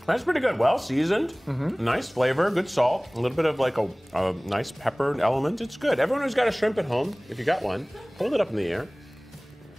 That's pretty good. Well seasoned, Mm-hmm. nice flavor, good salt, a little bit of like a, a nice pepper element. It's good. Everyone who's got a shrimp at home, if you got one, hold it up in the air,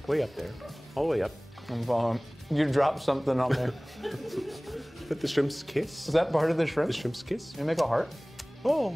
way up there, all the way up. I'm following. You dropped something on there. Put the shrimp's kiss. Is that part of the shrimp? The shrimp's kiss. You make a heart? Oh.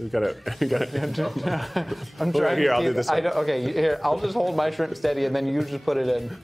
We gotta, we gotta. I'm trying to here, I'll do this I one. don't, okay, here, I'll just hold my shrimp steady and then you just put it in.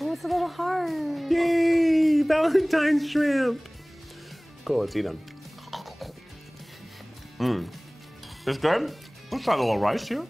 Oh, it's a little hard. Yay! Valentine's shrimp. Cool. Let's eat them. Mmm. It's good. Let's try a little rice here.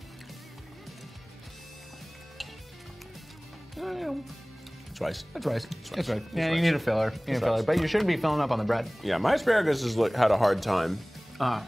It's rice. That's rice. That's right. It's Yeah, rice. you need a filler. You need a filler. rice. But you shouldn't be filling up on the bread. Yeah, my asparagus has had a hard time. Uh,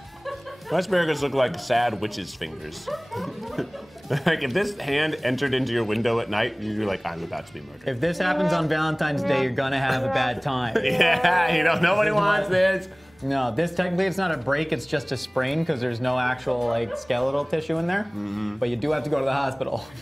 My asparagus look like sad witches' fingers. like if this hand entered into your window at night, you're like, I'm about to be murdered. if this happens on Valentine's Day, you're gonna have a bad time. Yeah, you know, nobody wants this. No, this technically it's not a break, it's just a sprain because there's no actual like skeletal tissue in there. Mm-hmm. But you do have to go to the hospital.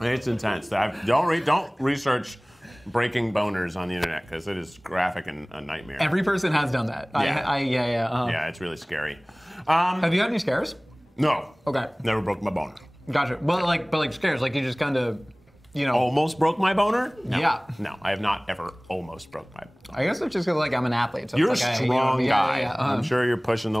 It's intense. Don't re, don't research breaking boners on the internet because it is graphic and a nightmare. Every person has done that. Yeah. I, I yeah, yeah. uh yeah, it's really scary. Um, Have you had any scares? no. Okay. Never broke my boner. Gotcha. Well, like, but like scares, like you just kind of, you know. Almost broke my boner? No. Yeah. No, I have not ever almost broke my. I guess it's just because like I'm an athlete. So You're a it's like I- strong you know, guy. Yeah, yeah, uh-huh. I'm sure you're pushing the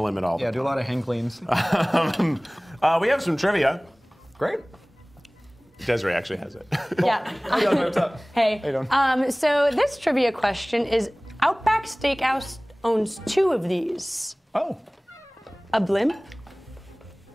limit all the time. Yeah, do a lot of hang cleans. time. Uh, we have some trivia. Great. Desiree actually has it. Yeah. What's up? Hey. you doing? Um, so this trivia question is Outback Steakhouse owns two of these Oh. A blimp,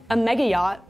a mega yacht,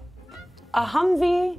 a Humvee,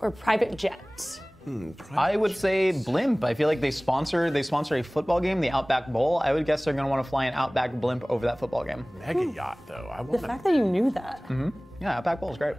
or private jet. Hmm, I would say blimp. I feel like they sponsor they sponsor a football game, the Outback Bowl. I would guess they're gonna want to fly an Outback blimp over that football game. Mega hmm. yacht, though. I The want fact a that you knew that. Mm-hmm. Yeah, Outback Bowl is great.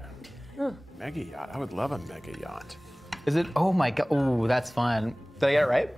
mega yacht. I would love a mega yacht. Is it? Oh my god. Oh, that's fun. Did I get it right?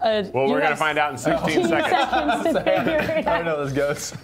Uh, Well, we're gonna find out in 16 15 seconds. seconds to figure it I don't know this goes.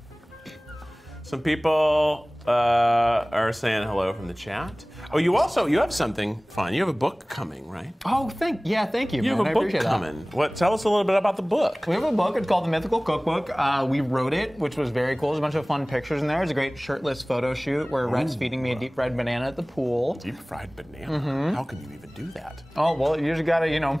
Some people uh, are saying hello from the chat. Oh, you also you have something fun. You have a book coming, right? Oh, thank yeah, thank you. You man. have a I book appreciate that. coming. What? Tell us a little bit about the book. We have a book. It's called The Mythical Cookbook. Uh, we wrote it, which was very cool. There's a bunch of fun pictures in there. It's a great shirtless photo shoot where Rhett's feeding me a deep fried banana at the pool. Deep fried banana. Mm-hmm. How can you even do that? Oh well, you just gotta, you know,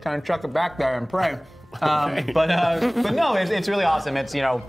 kind of chuck it back there and pray. Um, but uh, but no, it's, it's really awesome. It's you know,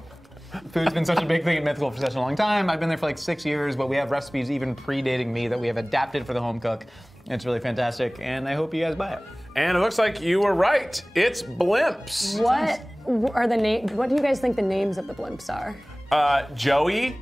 Food's been such a big thing in Mythical for such a long time. I've been there for like six years, but we have recipes even predating me that we have adapted for the home cook. It's really fantastic, and I hope you guys buy it. And it looks like you were right. It's blimps. What are the name? What do you guys think the names of the blimps are? Uh, Joey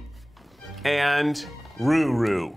and Ruru.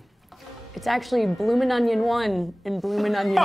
It's actually Bloomin' Onion 1 and Bloomin' Onion 2.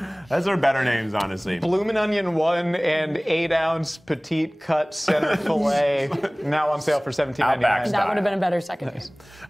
Those are better names, honestly. Bloomin' Onion 1 and 8 ounce petite cut center filet, now on sale for Outback $17.99. that would have been a better second.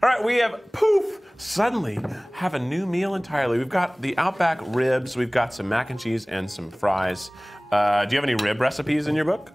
All right, we have poof. Suddenly, have a new meal entirely. We've got the Outback ribs. We've got some mac and cheese and some fries. Uh, do you have any rib recipes in your book?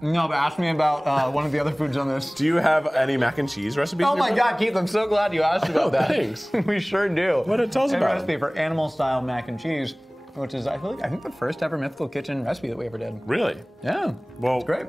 No, but ask me about uh, one of the other foods on this. Do you have any mac and cheese recipes? Oh my book? God, Keith, I'm so glad you asked about Oh, that. thanks. we sure do. What it tells us A about it? recipe for animal style mac and cheese, which is I feel like I think the first ever Mythical Kitchen recipe that we ever did. Really? Yeah. Well- it's great.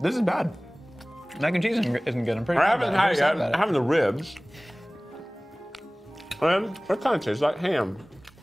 This is bad. Mac and cheese isn't, good. I'm pretty. I haven't about it. I'm had yet. I'm having the ribs. And it kind of tastes like ham,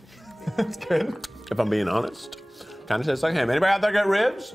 It's good. if I'm being honest. Kind of tastes like ham. Anybody out there get ribs?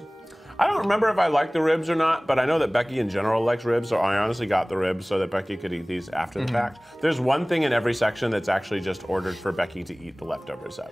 I don't remember if I like the ribs or not, but I know that Becky in general likes ribs, so I honestly got the ribs so that Becky could eat these after the mm-hmm. fact. There's one thing in every section that's actually just ordered for Becky to eat the leftovers of.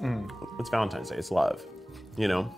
Mm. It's Valentine's Day, it's love, you know?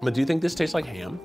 But do you think this tastes like ham?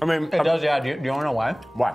I mean, It does, yeah. Do you, do you want to know why? Why?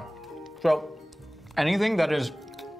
So, anything that is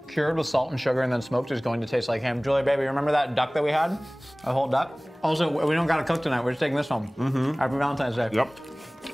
cured with salt and sugar and then smoked is going to taste like ham. Julia, baby, remember that duck that we had? A whole duck? Also, we don't got to cook tonight. We're just taking this home. Mm-hmm. Happy Valentine's Day. Yep.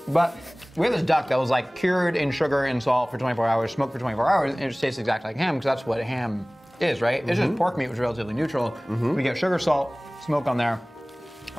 But we had this duck that was like cured in sugar and salt for 24 hours, smoked for 24 hours, and it just tastes exactly like ham because that's what ham is, right? It's just pork meat, which is relatively neutral. We get sugar, salt, smoke on there.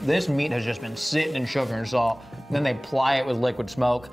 This meat has just been sitting in sugar and salt. Then they ply it with liquid smoke.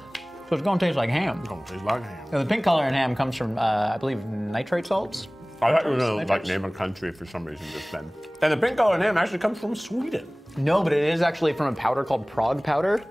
So it's going to taste like ham. It's gonna taste like ham. Now, the pink color in ham comes from, uh, I believe, nitrate salts. I thought you were gonna like name a country for some reason just then. And the pink color ham actually comes from Sweden. No, but it is actually from a powder called Prague powder.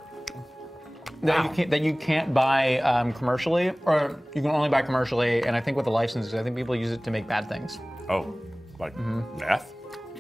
That Wow. you can't that you can't buy um, commercially, or you can only buy commercially. And I think with the licenses, I think people use it to make bad things. Oh, like meth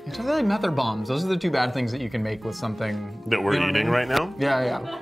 It's either like meth or bombs. Those are the two bad things that you can make with something that we're you know what I eating mean? right now? Yeah, yeah.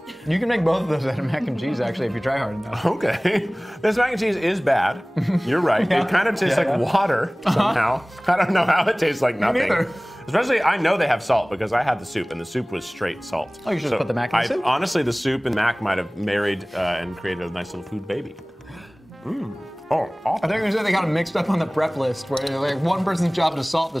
You can make both of those out of mac and cheese actually if you try hard enough. Okay. This mac and cheese is bad. You're right. Yeah. It kind of tastes Yeah, like yeah. Uh-huh. water somehow. I don't know how it tastes like nothing. neither. Especially, I know they have salt because I had the soup, and the soup was straight salt. Oh, you should have put the mac in the I- soup? Honestly, the soup and mac might have married uh, and created a nice little food baby. Mm. Oh, I awesome. think it was they got them mixed up on the prep list, where like one person's job to salt the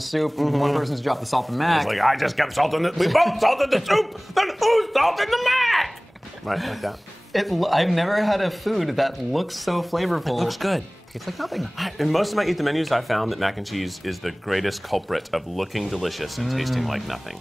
soup, and one person's job to salt the mac. It's like I just kept salting it. We both salted the soup. Then who's salting the mac? Right, like that. It, I've never had a food that looks so flavorful. Looks good. It's like nothing. In most of my Eat the Menus, I found that mac and cheese is the greatest culprit of looking delicious and Mm. tasting like nothing.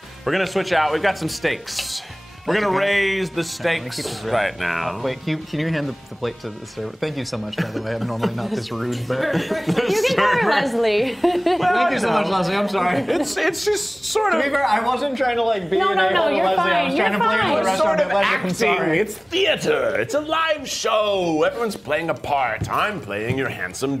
We're gonna switch out. We've got some steaks. We're gonna raise the stakes keep this right now. Uh, wait, can you, can you hand the, the plate to the server? Thank you so much, by the way. I'm normally not this rude, but You can call her Leslie. thank you so much, Leslie. I'm sorry. It's it's just sort To of be fair, I wasn't trying to like be No, an no, a-hole no, you're Leslie. I fine, was you're trying to play fine. for the restaurant sort of Leslie. Acting. sorry. It's theater. It's a live show. Everyone's playing a part. I'm playing your handsome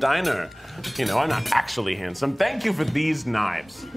diner. You know, I'm not actually handsome. Thank you for these knives.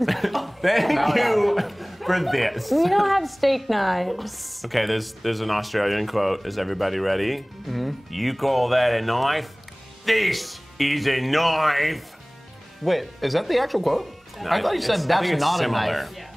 Thank you for this. we don't have steak knives. Okay, there's there's an Australian quote. Is everybody ready? Mm-hmm. You call that a knife? This is a knife. Wait, is that the actual quote? I thought you said that's think it's not a knife. Yeah,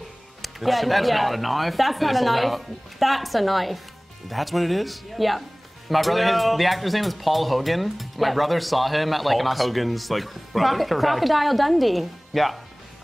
That's yeah. not a knife. That's not a knife. out. That's a knife. That's what it is. Yeah. My brother, No. his, the actor's name is Paul Hogan. My Yeah. brother saw him at like Hulk an Aus- Hogan's like brother, Croc- Crocodile Dundee. Yeah.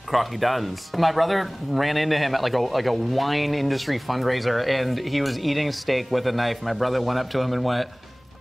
Crocky Duns. My brother ran into him at like a like a wine industry fundraiser, and he was eating steak with a knife. My brother went up to him and went,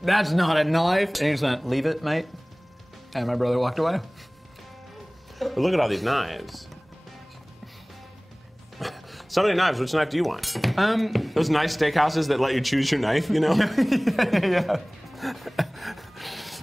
"That's not a knife," and he just went, "Leave it, mate." And my brother walked away. But look at all these knives. So many knives. Which knife do you want? Um, Those nice steakhouses that let you choose your knife, you know? yeah.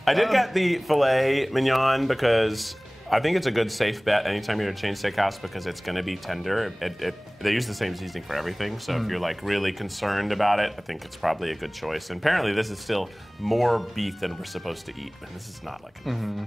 I did get the filet mignon because I think it's a good safe bet anytime you're at a chain steakhouse because it's going to be tender. It, it, they use the same seasoning for everything, so Hmm. if you're like really concerned about it, I think it's probably a good choice. And apparently, this is still more beef than we're supposed to eat, and this is not like Hmm.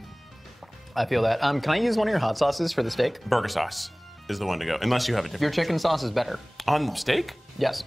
I feel that. Um, can I use one of your hot sauces for the steak? burger sauce is the one to go, unless you have a different. Your chicken sauce is better. on steak. Yes.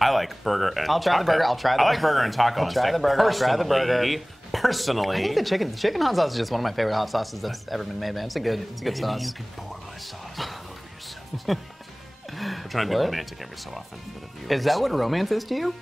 I like burger and I'll try the burger, I'll try the I like burger. burger and taco I'll on try steak. the burger, I'll try the Personally- burger. Personally, I think the chicken, the chicken hot sauce is just one of my favorite hot sauces that's ever been made, man. It's a good, it's a good maybe sauce. you can pour my sauce all over yourself. We're trying to be What? romantic every so often for the viewers. Is that what romance is to you?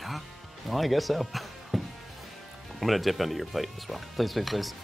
Yeah. Well, I guess so. I'm gonna dip into your plate as well. Please, please, please.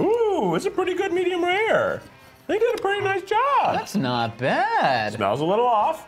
Ooh, it's a pretty good medium rare. They did a pretty nice job. That's not bad. Smells a little off.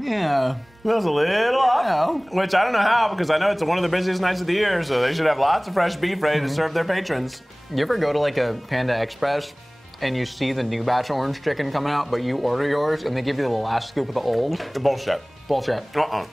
Yeah. Smells a little off. Which I don't know how because I know it's one of the busiest nights of the year, so they should have lots of fresh beef ready Mm-hmm. to serve their patrons. You ever go to like a Panda Express and you see the new batch of orange chicken coming out, but you order yours and they give you the last scoop of the old? Bullshit. Bullshit. Uh-uh.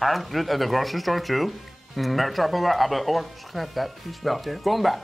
I did at the grocery store too. Mm-hmm. Mary Chop over, I'll be like, oh, I just have that piece right there. Going back.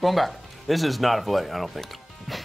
Going back. This is not a filet, I don't think.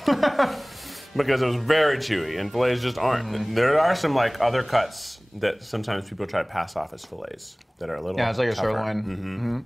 because it was very chewy, and fillets just aren't. Mm-hmm. There are some like other cuts that sometimes people try to pass off as fillets that are a little Yeah, it's like a tougher. sirloin. Mm-hmm.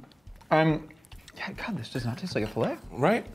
Um, yeah, God, this does not taste like a fillet. Right?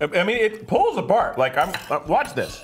I I mean, it pulls apart. Like, I'm. Uh, watch this.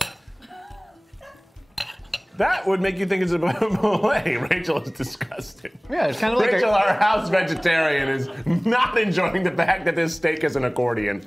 That would make you think it's a filet. Rachel is disgusted. Yeah, it's kind of like Rachel, a, our house vegetarian, is not enjoying the fact that this steak is an accordion.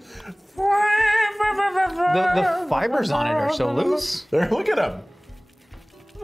the, the fibers on it are so loose. There, look at them.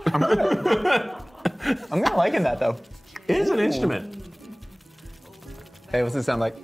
I'm kind of liking that though. It is an instrument. Hey, what's it sound like?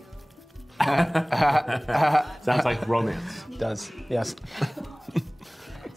Sounds like romance. Does. Yes.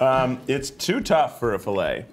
Um, it's too tough for a filet.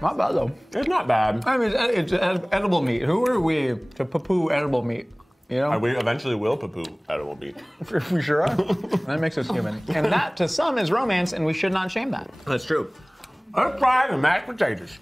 Not bad though. It's not bad. I mean, it's, it's edible meat. Who are we to poo-poo edible meat? You know? We eventually will poo edible meat. we sure are. that makes us human. And that, to some, is romance, and we should not shame that. That's true. Let's try the mashed potatoes.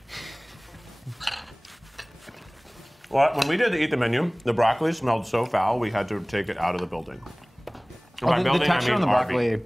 Well, when we did the eat the menu, the broccoli smelled so foul we had to take it out of the building. And Oh, the, the building, texture I on mean the RV.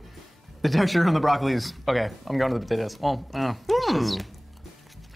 The texture on the broccoli is okay. I'm going to the potatoes. Well, uh, just-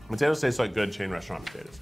Potatoes taste like good chain restaurant potatoes.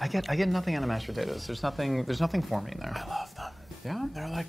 I get I get nothing out of mashed potatoes. There's nothing there's nothing for me in there. I love them. Yeah. They're like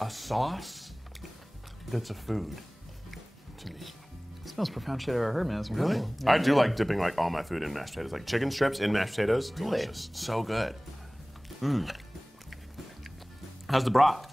a sauce that's a food to me. It smells profound shit I've ever heard, man. It's incredible. I do like dipping like all my food in mashed potatoes, like chicken strips in mashed potatoes. Really? Delicious, so good. Mm. How's the broth?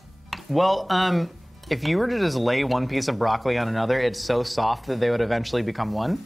Well, um, if you were to just lay one piece of broccoli on another, it's so soft that they would eventually become one,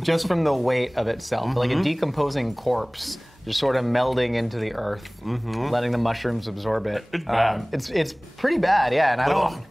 just from the weight of itself, like Mm-hmm. a decomposing corpse, just sort of melding into the earth, letting the mushrooms absorb it. Mm-hmm. It's bad. Um, it's it's pretty bad, yeah. And I don't Ugh.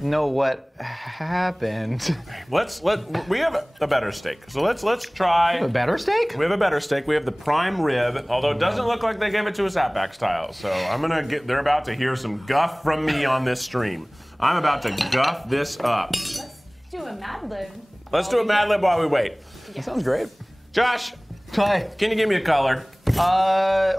Know what happened. Let's let we have a better steak. So let's let's try. a better steak? We have a better steak. We have the prime rib, although it doesn't look like they gave it to us Outback style. So I'm gonna get. They're about to hear some guff from me on this stream. I'm about to guff this up. Let's do a Mad Lib. Let's do a Mad Lib while we wait. That sounds great. Josh, Hi. can you give me a color? Uh,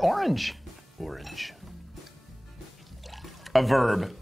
orange. Orange. A verb.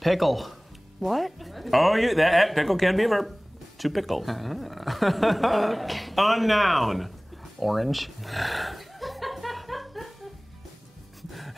Pickle. What? Oh, you that pickle can be a verb. To pickle. a noun. Orange.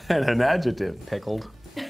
And an adjective. Pickled.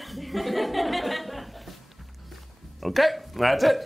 Okay, that's it.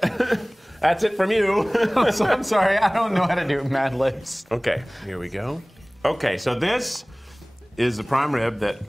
that's it from you. so I'm sorry, I don't know how to do Mad Libs. okay, here we go. Okay, so this is the prime rib that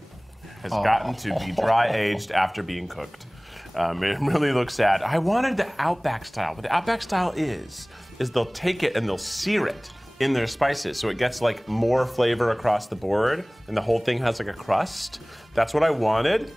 has oh. gotten to be dry aged after being cooked. Um, it really looks sad. I wanted the Outback style. What the Outback style is, is they'll take it and they'll sear it in their spices so it gets like more flavor across the board and the whole thing has like a crust. That's what I wanted.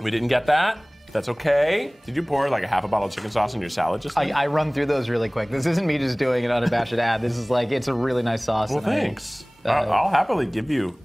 We didn't get that. That's okay. Did you pour like a half a bottle of chicken sauce in your salad just I, now? I run through those really quick. This isn't me just doing an unabashed ad. This is like, it's a really nice sauce. Well, and I- thanks. uh, I'll, I'll happily give you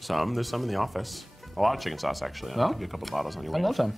some. There's some in the office. A lot of chicken sauce, actually. I'll Oh? give you a couple bottles on your I love some.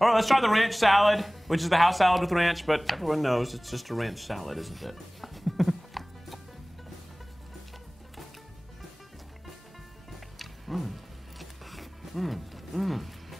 All right, let's try the ranch salad, which is the house salad with ranch, but everyone knows it's just a ranch salad, isn't it?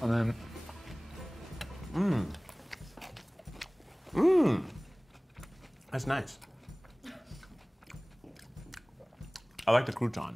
And then, Mmm. Mmm. That's nice. I like the crouton.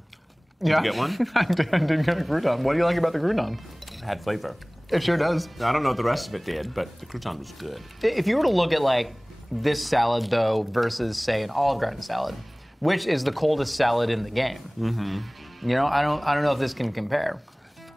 Did yeah. get one? I, did, I did get a crouton. What do you like about the crouton? It had flavor. It sure does. I don't know what the rest of it did, but the crouton was good. If you were to look at like this salad though versus say an Olive Garden salad, which is the coldest salad in the game? Mm-hmm. You know, I don't I don't know if this can compare.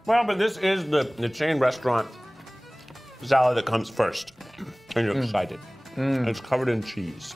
Well, but this is the, the chain restaurant salad that comes first. And you're excited. And it's covered in cheese.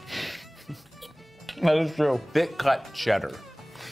That is true. Thick cut cheddar.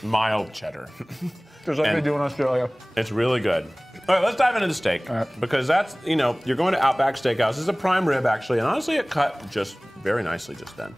Mild cheddar. Just like And- they do in Australia. It's really good. All right, let's dive into the steak. Right. Because that's, you know, you're going to Outback Steakhouse. This is a prime rib, actually. And honestly, it cut just very nicely just then.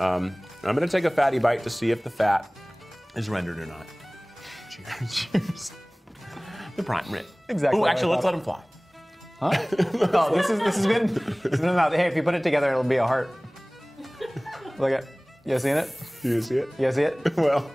Um, I'm going to take a fatty bite to see if the fat is rendered or not. Cheers. Cheers. the prime rib. Exactly Oh, actually, let's thought. let him fly. Huh? oh, this is this is good. This is in the. Hey, if you put it together, it'll be a heart. Look at. You guys seeing it? Do you see it? You guys see it? Well,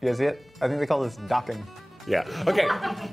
You guys see it? I think they call this docking. yeah. Okay,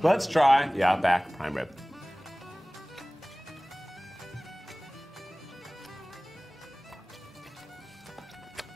let's try Yeah, back prime rib.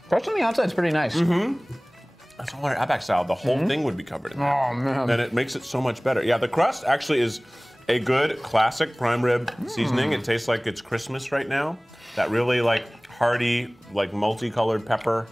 Crust on the outside's pretty nice. Mm-hmm. That's all our Outback style. The whole thing would be covered in that. Oh man. and it makes it so much better. Yeah, the crust actually is a good classic prime rib seasoning. It tastes like it's Christmas right now. That really like hearty, like multicolored pepper,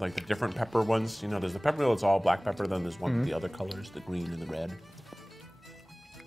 like the different pepper ones. You know, there's the pepper that's all black pepper. Then there's one with mm-hmm. the other colors, the green and the red.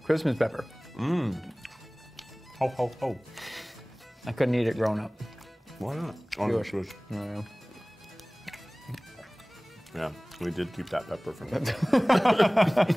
Christmas pepper. Mmm. Ho ho ho! I couldn't eat it growing up. Why not? Oh. Jewish. Oh, yeah. Yeah, we did keep that pepper from it.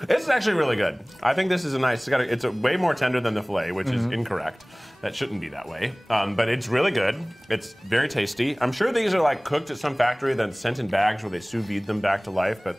this is actually really good. I think this is a nice. It's got. A, it's a way more tender than the fillet, which is incorrect. That shouldn't be that way. Um, but it's really good. It's very tasty. I'm sure these are like cooked at some factory, then sent in bags where they sous vide them back to life. But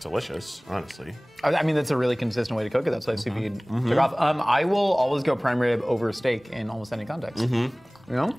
delicious, honestly. I mean, that's a really consistent way to cook it. That's why sous vide took off. Um, I will always go prime rib over steak in almost any context. You know?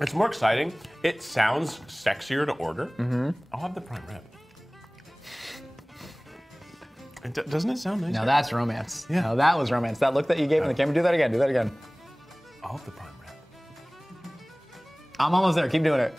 It's more exciting. It sounds sexier to order. Mm-hmm. I'll have the prime rib. It do- doesn't it sound nice? Now that's romance. Yeah. Now that was romance. That look that you gave in the camera. Do that again. Do that again. I'll have the prime rib. I'm almost there. Keep doing it.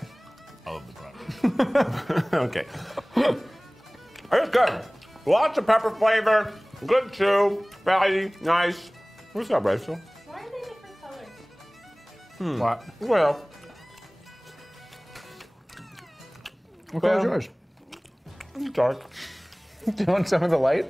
I love the prime rib. okay. It's good. Lots of pepper flavor. Good chew. Fatty. Nice. What's up, Rachel? Why are they different colors? Hmm. What? Well, What color's yours? dark. Do you want some of the light?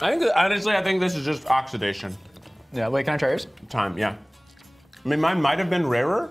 I think that- honestly, I think this is just oxidation Yeah. Wait, can I try yours? time. Yeah. I mean, mine might have been rarer.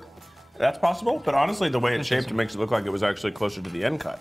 That's possible, but honestly, the way it's shaped it makes it look like it was actually closer to the end cut.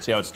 See how it's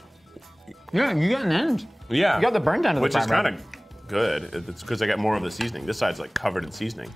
Yeah, you got an end. yeah. You got the burn down to the which is kind of good. It's because I got more of the seasoning. This side's like covered in seasoning.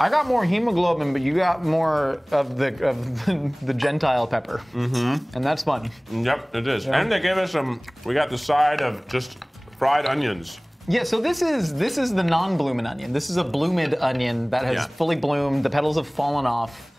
I got more hemoglobin, but you got more of the of the, the Gentile pepper. Mm-hmm. And that's fun. Yep, it is. And they gave us some. We got the side of just fried onions. Yeah, so this is this is the non-bloomin' onion. This is a bloomed onion that has Yeah. fully bloomed. The petals have fallen off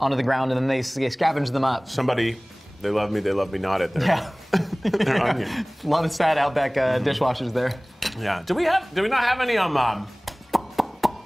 onto the ground, and then they, they scavenge them up. Somebody, they love me, they love me not at their, Yeah, their onion. a lot of sad Outback uh, dishwashers there. Yeah. Do we have? Do we not have any um, um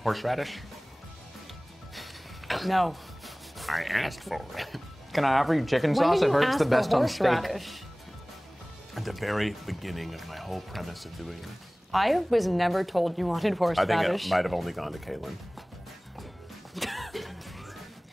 horseradish? No. I asked for it. Can I offer you chicken When sauce? did I've you heard it's the best on steak. horseradish? At the very beginning of my whole premise of doing this, I was never told you wanted horseradish. I think horseradish. it might have only gone to Caitlin.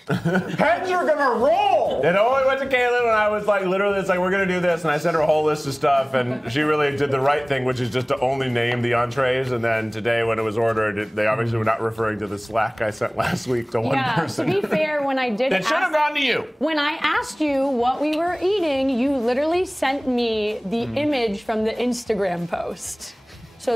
Heads are gonna roll. It only went to Caitlin when I was like, literally, it's like, we're gonna do this. And I sent her a whole list of stuff, and she really did the right thing, which is just to only name the entrees. And then today, when it was ordered, it, they obviously were not referring to the Slack I sent last week to one yeah, person. to be fair, when I did that it should have gone to you. when I asked you what we were eating, you literally sent me the Hmm. image from the Instagram post. So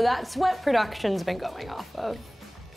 that's what production's been going off of.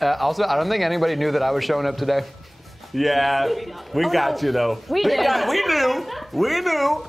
Uh, also, I don't think anybody knew that I was showing up today. Yeah, we got no. you though. We did. got- we knew. We knew.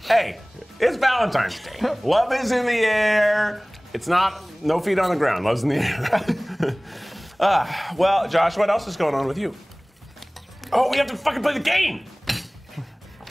Hey, it's Valentine's Day. Love is in the air. It's not no feet on the ground. Love's in the air. Ah, well, Josh, what else is going on with you? Oh, we have to fucking play the game.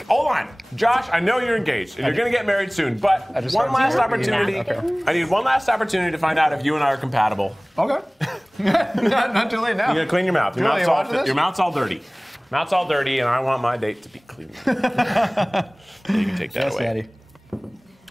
Hold on, Josh. I know you're engaged and you're gonna get married soon, but I just one last to opportunity. Okay. I need one last opportunity to find out if you and I are compatible. Okay. not, not too late now. You're gonna clean your mouth. Your mouth's all your mouth's all dirty. Mouth's all dirty, and I want my date to be clean. you can take that Yes, away. Daddy.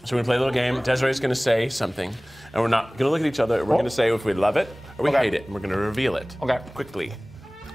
So we're gonna play a little game. Desiree's gonna say something, and we're not gonna look at each other. We're gonna say if we love it or we Okay. hate it, and we're gonna reveal it. Okay. Quickly.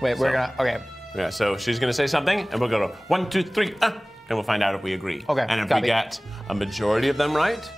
Wait, we're gonna. Okay. Yeah. So she's gonna say something, and we'll go to one, two, three, ah, and we'll find out if we agree. Okay, And if copy. we get a majority of them right,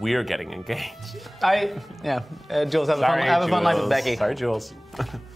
we're getting engaged. I. Yeah. Uh, Jules, have a fun, have a fun life with Becky. Sorry, Jules.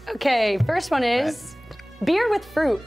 Okay, first one is beer with fruit.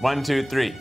One, two, three.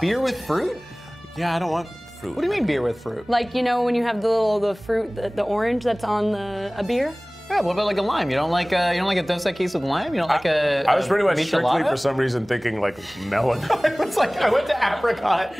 Beer with fruit? Yeah, I don't want fruit. What do you mean beer with fruit? Like you know when you have the little the fruit the, the orange that's on the a beer. Yeah, what about like a lime? You don't like uh, you don't like a Dos Equis with lime? You don't like a I was pretty much strictly for some reason thinking like melon. It's like I went to apricot.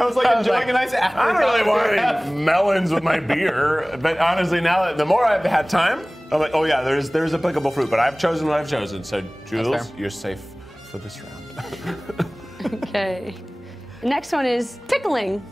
I was like I was enjoying like, a nice apricot. I don't really want any melons with my beer, but honestly, now that the more I've had time, I'm like, oh yeah, there's there's applicable fruit, but I've chosen what I've chosen. So Jules, you're safe for this round. Okay. Next one is tickling.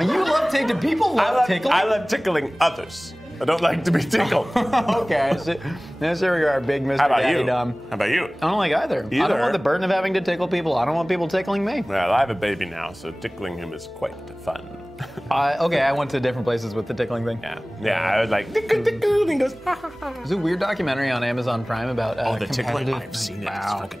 You love tickling. People love, I love tickling. I love tickling others. I don't like to be tickled. Okay, so, now there we are, big Mr. about Daddy you? Dumb. How about you? I don't like either. I don't want the burden of having to tickle people. I don't want people tickling me. Well, I have a baby now, so tickling him is quite fun. Uh, okay, I went to different places with the tickling thing. yeah, yeah, I was like tickle, tickle, and he goes. Ha, ha, ha. There's a weird documentary on Amazon Prime about uh, Oh, the tickling? I've seen it. It's fucking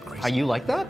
crazy. How you like that?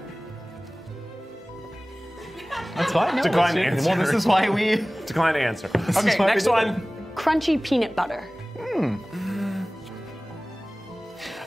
That's fine. No, Decline it's- answer. Well, this is why we. Decline to answer. is Okay, why we next one. Crunchy peanut butter.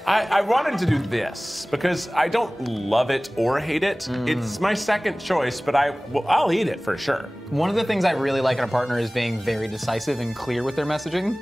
I, I wanted to do this because I don't love it or hate it. Mm. It's my second choice, but I well, I'll eat it for sure. One of the things I really like in a partner is being very decisive and clear with their messaging.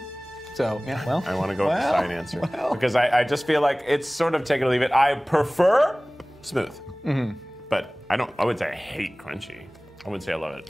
So yeah, well. I want to go with the well, side answer well. because I, I just feel like it's sort of take it or leave it. I prefer smooth, Mm-hmm. But I don't. I would say I hate crunchy. I wouldn't say I love it.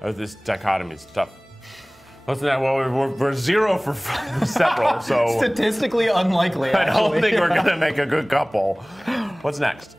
Oh, this dichotomy is tough. What's that? Well, we're, we're zero for several, so Statistically unlikely. I don't actually. think we're gonna make a good couple. What's next?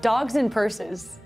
Dogs in purses.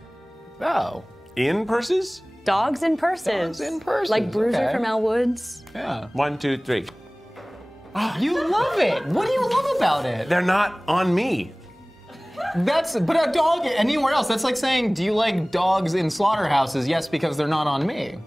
Oh, In purses? Dogs in purses. Dogs in purses, Like Bruiser okay. from Elle Woods. yeah. One, two, three. You love it. What do you love about it? They're not on me. That's but a dog anywhere else. That's like saying, do you like dogs in slaughterhouses? Yes, because they're not on me.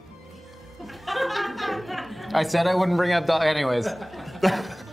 I said I wouldn't bring up dog. Anyways,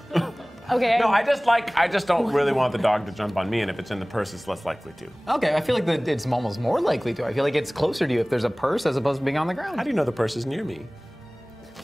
Okay. No, I just like. I just don't really want the dog to jump on me, and if it's in the purse, it's less likely to. okay. I feel like that it's almost more likely to. I feel like it's closer to you if there's a purse as opposed to being on the ground. How do you know the purse is near me?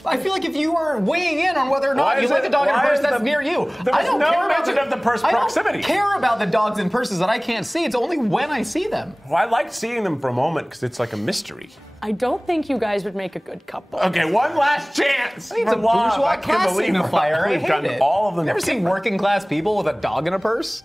I feel like if you were weighing in on whether or Why not you is like it- a dog in a purse that's the- near you, There I don't no care about the, of the purse I don't proximity. care about the dogs in purses that I can't see. It's only when I see them. Well, I like seeing them for a moment because it's like a mystery. I don't think you guys would make a good couple. Okay, one last chance. It's a for love. bourgeois I can't class believe signifier. I We've hate gotten it. all of them. Never seen working class people with a dog in a purse?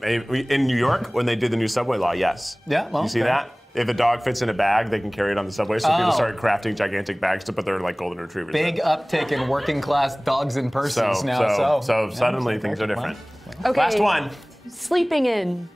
Maybe in New York when they did the new subway law. Yes. Yeah, well, you see okay. that? If a dog fits in a bag, they can carry it on the subway. So people Oh. started crafting gigantic bags to put their like golden retrievers. Big in. uptick in working class dogs in purses So, now. so, So, so suddenly things are American. different. Okay. Last one. Sleeping in.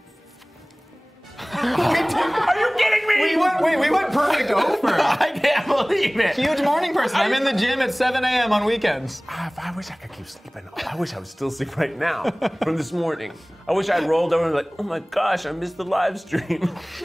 Are you kidding me? We went, wait, we went perfect over. I can't believe it. Huge morning person. I'm in the gym at 7 a.m. on weekends. Ah, if I wish I could keep sleeping. I wish I was still asleep right now from this morning. I wish I'd rolled over and like, oh my gosh, I missed the live stream.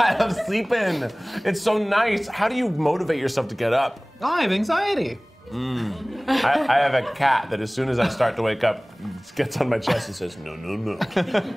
I love sleeping. It's so nice. How do you motivate yourself to get up? I have anxiety. I, I have a cat that as soon as I start to wake up, gets on my chest and says, no, no, no.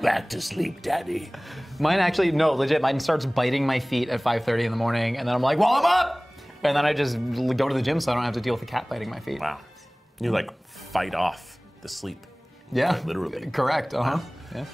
Back to sleep, daddy. Mine actually, no, legit. Mine starts biting my feet at 5:30 in the morning, and then I'm like, "Well, I'm up," and then I just go to the gym so I don't have to deal with the cat biting my feet. Wow. You like fight off the sleep. Yeah, Quite literally. Correct. Uh huh. Yeah.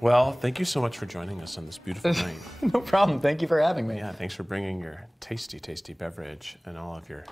Well, thank you so much for joining us on this beautiful night. No problem. Thank you for having me. Yeah, thanks for bringing your tasty, tasty beverage and all of your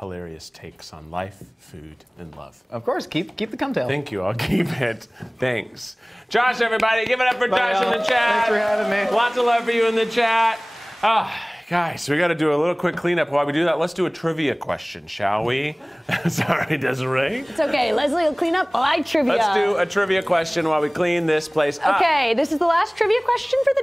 hilarious takes on life, food, and love. Of course. Keep keep the cum tail. Thank you. I'll keep it. Thanks. Josh, everybody, give it up for Bye, Josh in y'all. the chat. Thanks for having me. Lots of love for you in the chat. Ah, guys, we got to do a little quick cleanup. While we do that, let's do a trivia question, shall we? Sorry, Desiree. It's okay. Leslie will clean up while I trivia. Let's do a trivia question while we clean this place up. Okay, this is the last trivia question for the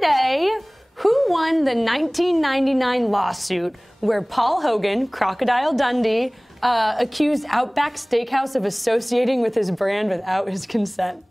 day. Who won the 1999 lawsuit where Paul Hogan, Crocodile Dundee, uh, accused Outback Steakhouse of associating with his brand without his consent?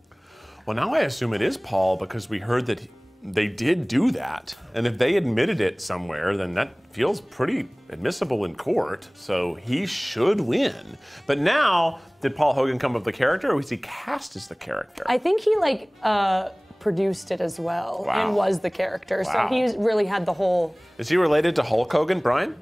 Well, now I assume it is Paul because we heard that he, they did do that. And if they admitted it somewhere, then that feels pretty admissible in court. So he should win. But now, did Paul Hogan come up with the character or was he cast as the character? I think he like uh, produced it as well Wow. and was the character. Wow. So he really had the whole. Is he related to Hulk Hogan, Brian?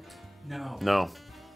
No. No.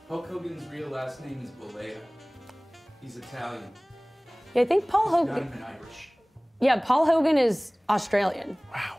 Hulk Hogan's real last name is Bollea. He's Italian, Yeah, I think Paul not Hogan. even Irish. Yeah, Paul Hogan is Australian. Wow.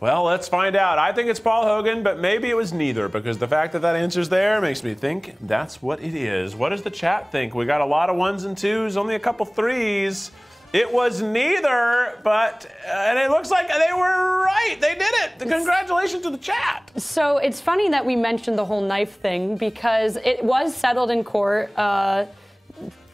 Well, let's find out. I think it's Paul Hogan, but maybe it was neither because the fact that that answer's there makes me think that's what it is. What does the chat think? We got a lot of ones and twos, only a couple threes. It was neither, but uh, and it looks like they were right. They did it. Congratulations to the chat. So it's funny that we mentioned the whole knife thing because it was settled in court. Uh,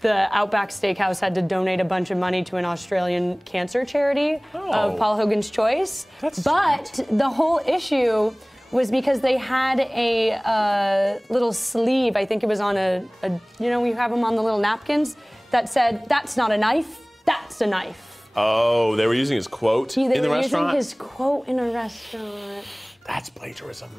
the Outback Steakhouse had to donate a bunch of money to an Australian cancer charity Oh. of Paul Hogan's choice. That's but the whole issue was because they had a uh, little sleeve. I think it was on a, a, you know, we have them on the little napkins that said, "That's not a knife. That's a knife." Oh, they were using his quote in the were restaurant. using his quote in a restaurant. That's plagiarism.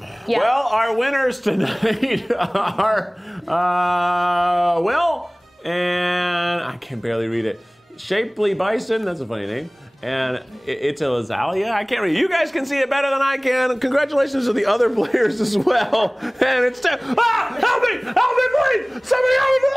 Yeah. Well, our winners tonight are uh, Will and I can barely read it. Shapely Bison, that's a funny name. And it's a Lazalia. I can't read. You guys can see it better than I can. Congratulations to the other players as well. And it's time. Ah! Help me! Help me, please! Somebody help me!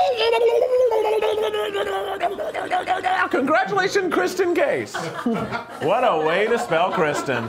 Congratulations, Kristen Case. What a way to spell Kristen.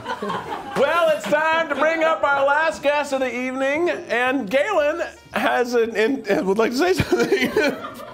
Well, it's time to bring up our last guest of the evening, and Galen has an, in, would like to say something.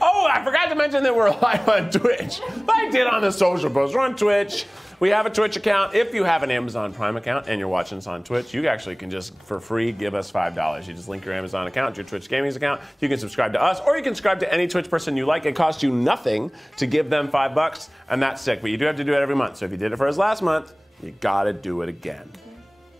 oh, I forgot to mention that we're live on Twitch. I did on the social post. We're on Twitch. We have a Twitch account. If you have an Amazon Prime account and you're watching us on Twitch, you actually can just, for free, give us $5. You just link your Amazon account your Twitch Gaming's account. You can subscribe to us, or you can subscribe to any Twitch person you like. It costs you nothing to give them five bucks, and that's sick. But you do have to do it every month. So if you did it for us last month, you gotta do it again.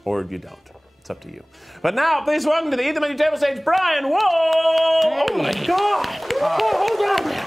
Or you don't. It's up to you. But now, please welcome to the Eat the Menu Table Stage, Brian Whoa! Oh my God! Oh, hold on now.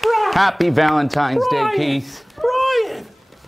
Brian! Happy Valentine's Brian! Day, Keith. Brian!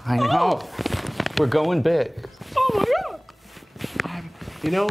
I know. We're going big. Oh my God! Um, you know,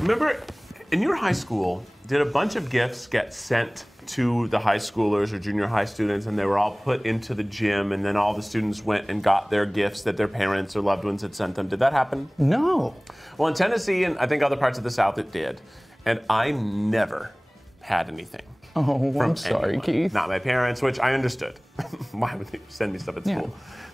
remember in your high school, did a bunch of gifts get sent to the high schoolers or junior high students and they were all put into the gym and then all the students went and got their gifts that their parents or loved ones had sent them? Did that happen? No. Well, in Tennessee and I think other parts of the South, it did. And I never had anything. Oh, I'm sorry, anyone. Keith. Not my parents, which I understood. Why would they send me stuff at Yeah. school?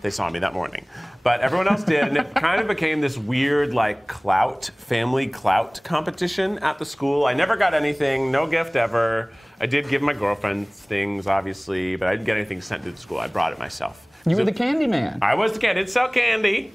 They saw me that morning. But everyone else did, and it kind of became this weird, like, clout, family clout competition at the school. I never got anything, no gift ever. I did give my girlfriend things, obviously, but I didn't get anything sent to the school. I brought it myself. You were the candy man. I was the kid. Did sell candy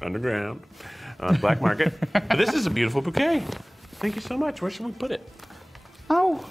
underground on the black market. but this is a beautiful bouquet. Thank you so much. Where should we put it? Oh,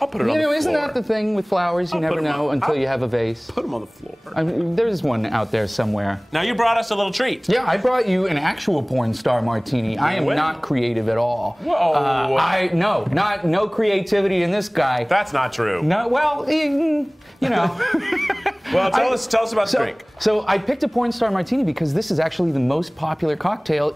I'll put it you on know, the isn't floor. that the thing with flowers? You I'll never know on- until I'll- you have a vase. Put them on the floor. I mean, there's one out there somewhere. Now you brought us a little treat. Yeah, I brought you an actual porn star martini. I am When? not creative at all. Whoa. Uh, I no, not no creativity in this guy. That's not true. No, well, you know. Well, tell I- us, tell us about the drink. so I picked a porn star martini because this is actually the most popular cocktail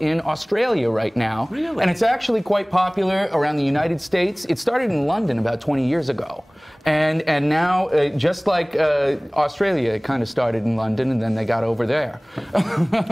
in Australia right now. Really? And it's actually quite popular around the United States. It started in London about 20 years ago. And, and now, uh, just like uh, Australia, it kind of started in London and then they got over there.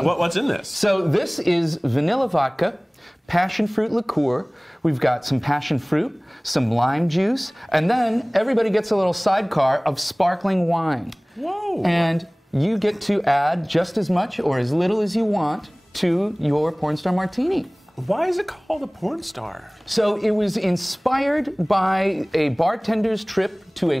What, what's in this? So this is vanilla vodka, passion fruit liqueur. We've got some passion fruit, some lime juice, and then everybody gets a little sidecar of sparkling wine. Whoa. And you get to add just as much or as little as you want to your porn star martini. Why is it called a porn star? So it was inspired by a bartender's trip to a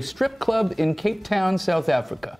strip club in Cape Town, South Africa.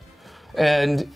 And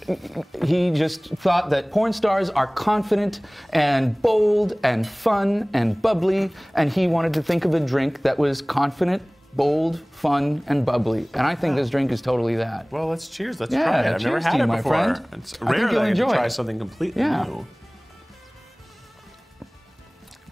he just thought that porn stars are confident and bold and fun and bubbly, and he wanted to think of a drink that was confident, bold, fun, and bubbly. And I think this drink is totally that. Well, let's cheers. Let's Yeah, try it. I've never had you, it before. friend. It's I think you'll that I enjoy try it. something completely Yeah. new.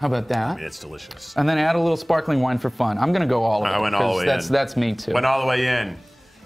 How about I that? mean, it's delicious. And then add a little sparkling wine for fun. I'm gonna go all of I went all the 'cause way that's, in. That's me too. Went all the way in.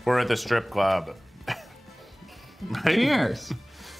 We're at the strip club. Right? Cheers.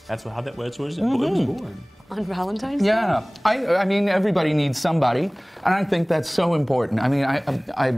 That's how that was. was it was born. On Valentine's Day? Yeah, I, I mean, everybody needs somebody, and I think that's so important. I mean, I, I,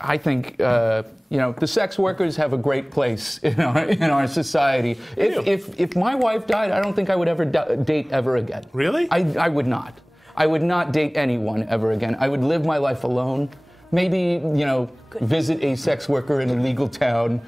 I think, uh, you know, the sex workers have a great place in our, in our society. If, if, if my wife died, I don't think I would ever da- date ever again. Really? I, I would not. I would not date anyone ever again. I would live my life alone. Maybe, you know, visit a sex worker in a legal town,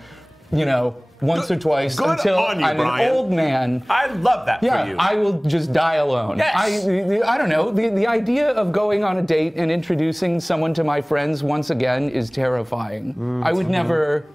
you know, once or twice good until on you, I'm Brian. an old man. I love that Yeah, for you. I will just die alone. Yes. I, I don't know. The, the idea of going on a date and introducing someone to my friends once again is terrifying. Mm, I would mm-hmm. never.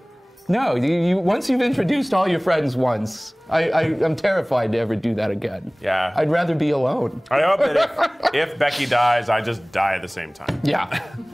No, you, you, once you've introduced all your friends once, I, I, I'm terrified to ever do that again. Yeah. I'd rather be alone. I hope that if, if Becky dies, I just die at the same time. Yeah.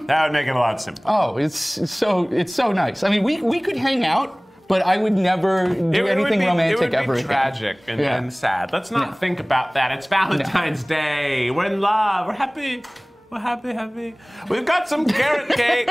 That would make it a lot simpler. Oh, it's it's so it's so nice. I mean, we we could hang out, but I would never do It anything be- romantic it would be ever again. tragic and, Yeah. and sad. Let's not Yeah. think about that. It's Valentine's Day. We're in love. We're happy. We're happy, happy. We've got some carrot cake.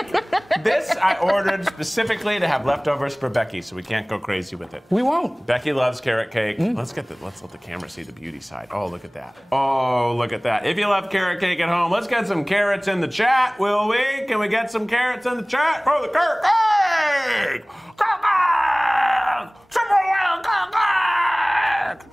this I ordered specifically to have leftovers for Becky, so we can't go crazy with it. We won't. Becky loves carrot cake. Mm. Let's get the let's let the camera see the beauty side. Oh, look at that. Oh, look at that. If you love carrot cake at home, let's get some carrots in the chat, will we? Can we get some carrots in the chat for the carrot cake? Carrot cake! Triple layer carrot cake!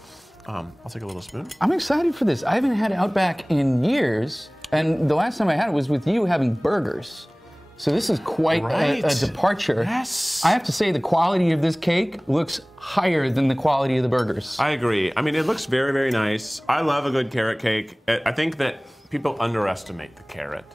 Um, I'll take a little spoon. I'm excited for this. I haven't had Outback in years, and the last time I had it was with you having burgers. So this is quite a, a departure. Yes. I have to say the quality of this cake looks higher than the quality of the burgers. I agree. I mean, it looks very, very nice. I love a good carrot cake. I think that people underestimate the carrot,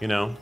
you know?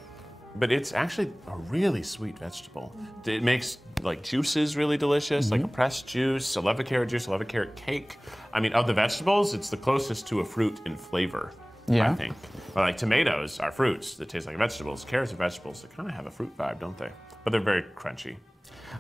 But it's actually a really sweet vegetable. It makes like juices really delicious, like a mm-hmm. pressed juice. I love a carrot juice. I love a carrot cake. I mean, of the vegetables, it's the closest to a fruit in flavor. I think. But like tomatoes are fruits that taste like vegetables. Carrots are vegetables that kind of have a fruit vibe, don't they? But they're very crunchy.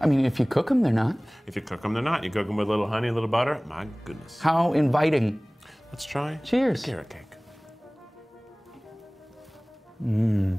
I mean, if you cook them, they're not. If you cook them, they're not. You cook them with a little honey, a little butter. My goodness. How inviting. Let's try. Cheers. Carrot cake. Mmm.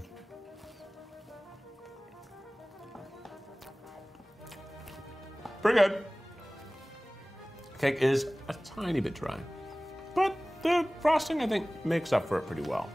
Pretty good. Cake is a tiny bit dry, but the frosting I think makes up for it pretty well.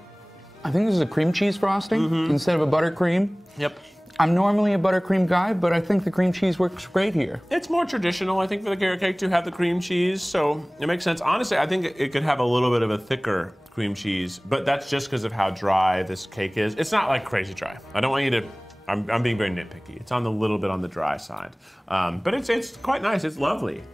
I think this is a cream cheese frosting Mm-hmm. instead of a buttercream. Yep. I'm normally a buttercream guy, but I think the cream cheese works great here. It's more traditional, I think, for the carrot cake to have the cream cheese, so it makes sense. Honestly, I think it could have a little bit of a thicker cream cheese, but that's just because of how dry this cake is. It's not like crazy dry. I don't want you to. I'm, I'm being very nitpicky. It's on the little bit on the dry side, um, but it's it's quite nice. It's lovely.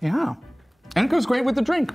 Yeah. And it goes great with the drink.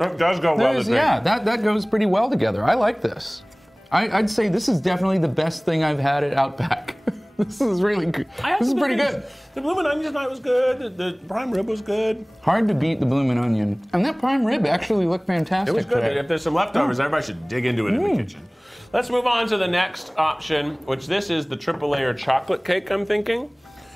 It does go well. There's- with yeah, that, that goes pretty well together. I like this. I, I'd say this is definitely the best thing I've had at Outback. this is really good. This is pretty good. The bloomin' onion tonight was good. The, the prime rib was good. Hard to beat the bloomin' onion. And that prime rib actually looked fantastic. It was good. today. If there's some leftovers, mm. everybody should dig into it in the mm. kitchen. Let's move on to the next option, which this is the triple layer chocolate cake. I'm thinking.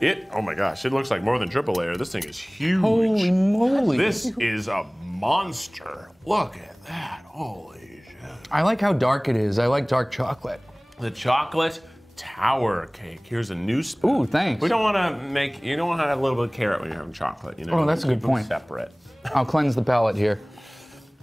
It. Oh my gosh! It looks like more than triple layer. This thing is huge. Holy moly. This is a monster. Look at that. Holy shit. I like how dark it is. I like dark chocolate. The chocolate tower cake. Here's a new spoon. Ooh, thanks. We don't want to make. You don't want to have a little bit of carrot when you're having chocolate. You know. Oh, that's a good point. Separate. I'll cleanse the palate here.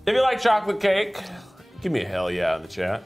If you like chocolate cake, give me a hell yeah in the chat.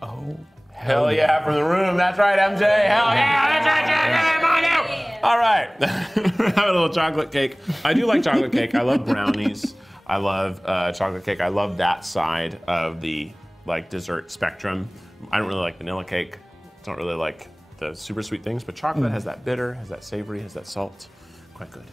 Oh, Hell yeah from the room. That's right, MJ. Hell yeah. That's right, yeah, come on now. All right. Have a little chocolate cake. I do like chocolate cake. I love brownies. I love uh, chocolate cake. I love that side of the like dessert spectrum. I don't really like vanilla cake. I Don't really like the super sweet things, but chocolate mm. has that bitter, has that savory, has that salt. Quite good.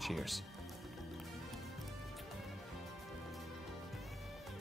Cheers.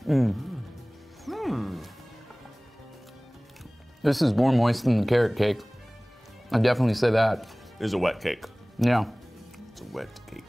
Mm. Hmm. This is more moist than the carrot cake. I definitely say that. It is a wet cake. Yeah. It's a wet cake.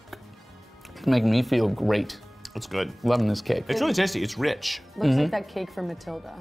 It's making me feel great. It's good. Loving this cake. It's really tasty. It's rich. Looks like mm-hmm. that cake from Matilda.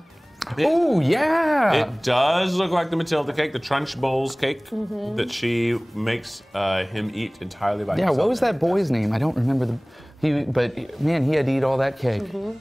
Oh, yeah. It does look like the Matilda cake, the Trunchbull's cake mm-hmm. that she makes uh, him eat entirely by yeah, himself. Yeah, what was that boy's name? I don't remember the. He, but man, he had to eat all that cake. Mm-hmm.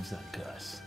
It's not Gus.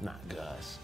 Not Gus.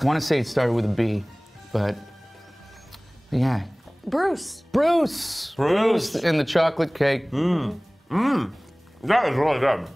I want to say it started with a B, but yeah. Bruce. Bruce. Bruce. and the chocolate cake. Mm. Mm. That was really good.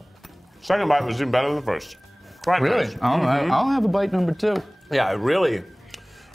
Second bite was even better than the first. Quite Really? nice. All right. Mm-hmm. I'll have a bite number two. Yeah, really,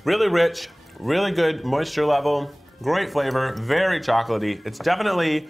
really rich, really good moisture level, great flavor, very chocolatey. It's definitely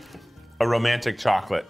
a romantic chocolate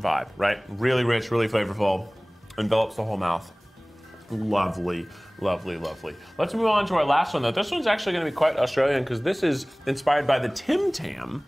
vibe, right? Really rich, really flavorful, envelops the whole mouth. Lovely, lovely, lovely. Let's move on to our last one though. This one's actually going to be quite Australian because this is inspired by the Tim Tam,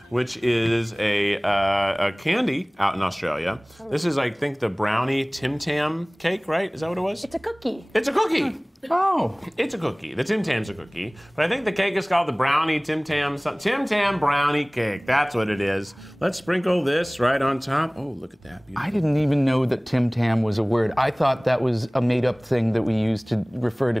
which is a, uh, a candy out in Australia. This is, I think, the brownie Tim Tam cake, right? Is that what it was? It's a cookie. It's a cookie. Oh, It's a cookie. The Tim Tam's a cookie, but I think the cake is called the brownie Tim Tam. Tim Tam brownie cake. That's what it is. Let's sprinkle this right on top. Oh, look at that. I didn't even know that Tim Tam was a word. I thought that was a made-up thing that we used to refer to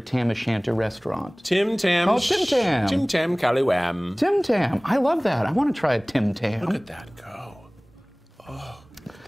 Tam O'Shanter restaurant. Tim Tam. Oh, Tim Tam. Tim Tam Callywam. Tim Tam. I love that. I want to try a Tim Tam. Look at that go. Oh,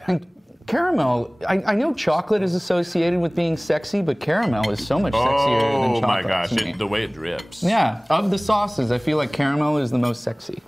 and caramel, I, I know chocolate is associated with being sexy, but caramel is so much sexier than chocolate. Oh my gosh, it, the way it drips. yeah, of the sauces, I feel like caramel is the most sexy.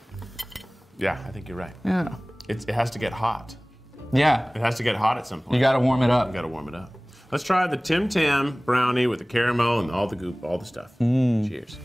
Yeah, I think you're right. Yeah. It's, it has to get hot. Yeah. It has to get hot at some point. You got to warm it up. You gotta warm it up. Let's try the Tim Tam brownie with the caramel and all the goop, all the stuff. Mm. Cheers.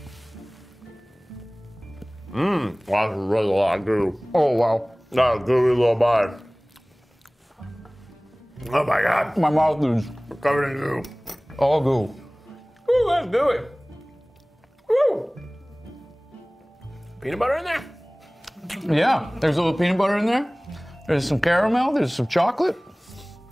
Mmm, wow, that's really a lot of goo. Oh wow. Not a gooey little bite. Oh my god, My mouth is covered in goo. all goo. Ooh, that's gooey. Woo! Peanut butter in there? Yeah. There's a little peanut butter in there. There's some caramel. There's some chocolate.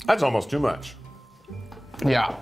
That's almost too much. Yeah.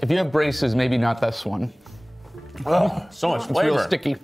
If you have braces, maybe not this one. Oh, So much It's flavor. real sticky.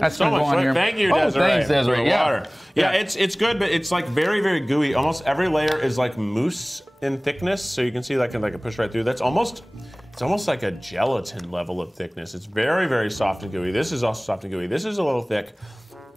That's So much flavor. here. Thank you, Desiree. oh, thanks, Desiree. the Yeah. water. Yeah, it's it's good, but it's like very very gooey. Almost every layer is like mousse in thickness, so you can see like like a push right through. That's almost it's almost like a gelatin level of thickness. It's very very soft and gooey. This is also soft and gooey. This is a little thick,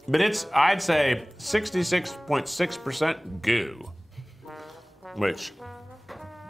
but it's I'd say 66.6% goo, which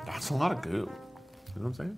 that's a lot of goo. You know what I'm saying?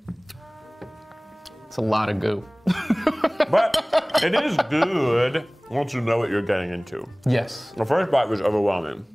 It's a lot of goo. But it is good once you know what you're getting into. Yes. The first bite was overwhelming.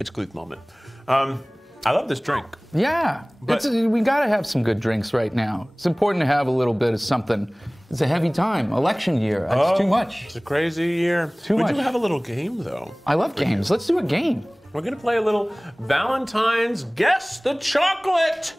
It's Gleek moment. Um, I love this drink. Yeah. But- it's, we got to have some good drinks right now. It's important to have a little bit of something. It's a heavy time. Election year. That's Oh, too much. It's a crazy year. Too we much. do have a little game though. I love games. Let's do a game. We're gonna play a little Valentine's Guess the Chocolate.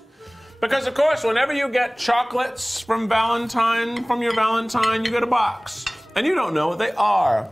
Because of course, whenever you get chocolates from Valentine, from your Valentine, you get a box. And you don't know what they are.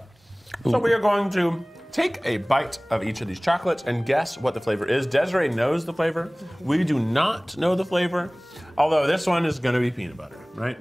So we are going to take a bite of each of these chocolates and guess what the flavor is. Desiree knows the flavor. We do not know the flavor. Although this one is gonna be peanut butter, right?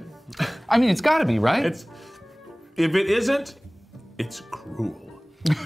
I mean, it's got to be, right? It's if it isn't, it's cruel.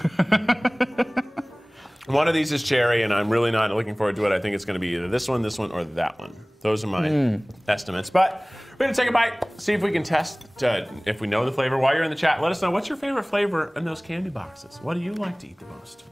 one of these is cherry, and I'm really not looking forward to it. I think it's going to be either this one, this one, or that one. Those are my hmm. estimates. But we're to take a bite, see if we can test uh, if we know the flavor. While you're in the chat, let us know what's your favorite flavor in those candy boxes. What do you like to eat the most?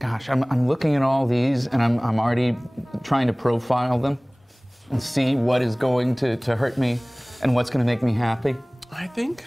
Gosh, I'm, I'm looking at all these and I'm, I'm already trying to profile them and see what is going to, to hurt me and what's going to make me happy. I think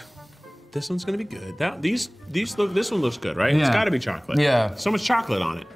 this one's going to be good. That these these look. This one looks good, right? Yeah. It's got to be chocolate. Yeah. So much chocolate on it.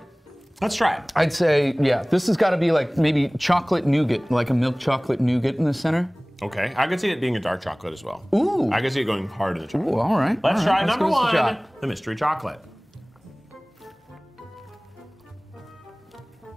Let's try it. I'd say, yeah, this has got to be like maybe chocolate nougat, like a milk chocolate nougat in the center. Okay, I could see it being a dark chocolate as well. Ooh. I could see it going hard in the chocolate. Ooh, all right. Let's all try right, number give this a one, shot. the mystery chocolate.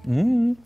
Mm.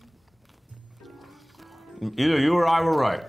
Either you or I were right.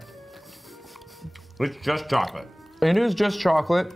It's just chocolate. It is just chocolate.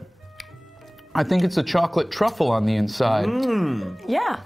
I think it's a chocolate truffle on the inside. Mmm. Yeah.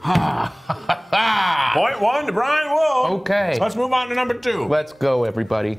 Point one to Brian Wool. Okay. Let's move on to number two. Let's go, everybody.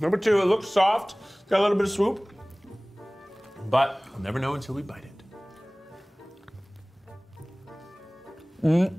Number two, it looks soft, got a little bit of swoop, but we'll never know until we bite it. Mm.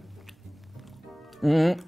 Mm.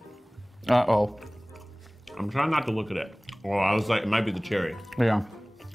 Uh oh. I'm trying not to look at it. Or I was like, it might be the cherry. Yeah.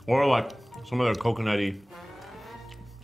Or like some other coconutty.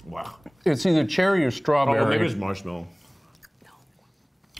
Wow. It's either cherry or Oh, strawberry. well, maybe it's marshmallow.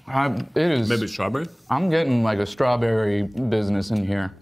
I, it is. Maybe strawberry. I'm getting like a strawberry business in here.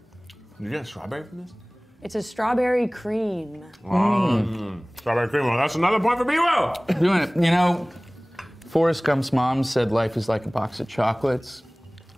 Did you get strawberry from this? It's a strawberry cream. Mm. Strawberry cream. Well, that's another point for BWO. Doing it. You know, Forrest Gump's mom said life is like a box of chocolates.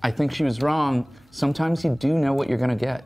I think she was wrong. Sometimes you do know what you're gonna get.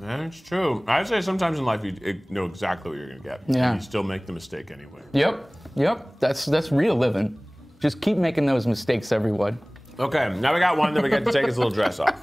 That's true. I'd say sometimes in life you know exactly what you're gonna get. Yeah. And you still make the mistake anyway. Yep, yep. That's that's real living. Just keep making those mistakes, everyone. Okay, now we got one that we get to take his little dress off.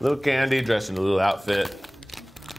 Little candy dressed in a little outfit.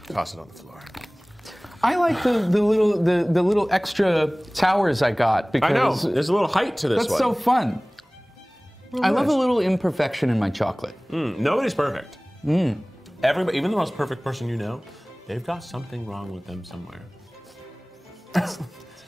Toss it on the floor. I like the, the little the, the little extra towers I got I know. because There's a little height to this that's one. so fun. I love a little imperfection in my chocolate. Mm, nobody's perfect. Everybody, even the most perfect person you know, they've got something wrong with them somewhere.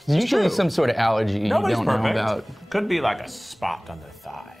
Usually some sort of allergy you Nobody's don't perfect. know about. Could be like a spot on their thigh.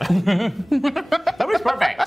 Nobody's perfect.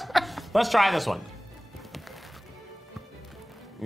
Let's try this one.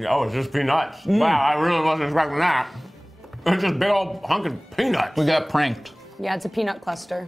Oh, it's just peanuts. Mm. Wow, I really wasn't expecting that. It's just big old hunk of peanuts. We got pranked. Yeah, it's a peanut cluster.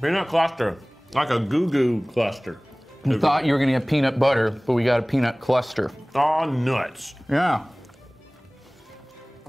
Peanut cluster, like a goo goo cluster. We thought you were gonna get peanut butter, but we got a peanut cluster. Oh, nuts. Yeah.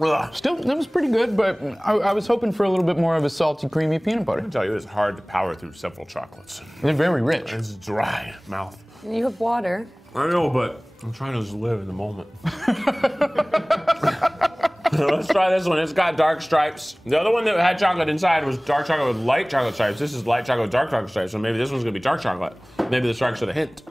Ugh. Still, that was pretty good, but I, I was hoping for a little bit more of a salty, creamy peanut butter. I tell you, it's hard to power through several chocolates. They're very rich. It's dry mouth. You have water. I know, but I'm trying to just live in the moment. Let's try this one. It's got dark stripes. The other one that had chocolate inside was dark chocolate with light chocolate stripes. This is light chocolate with dark chocolate stripes. So maybe this one's gonna be dark chocolate. Maybe the stripes are the hint.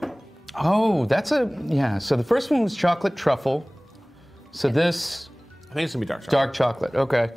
Oh, that's a yeah. So the first one was chocolate truffle. So this I think it's gonna be dark chocolate. dark chocolate. Okay.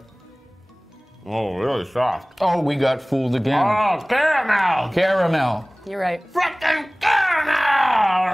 Oh, really soft. Oh, we got fooled again. Oh, caramel! Caramel. You're right. Frickin' caramel!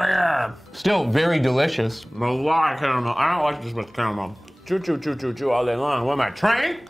Yeah. Still very delicious. A lot of caramel. I don't like this much caramel. Choo choo choo choo choo all day long. What am I, train?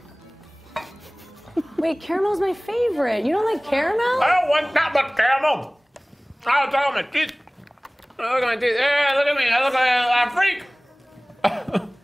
Wait, caramel's my favorite. You don't like caramel? I don't want that much caramel. Oh, I was talking my teeth. Look at my teeth. Yeah, look at me. I look like a, a freak.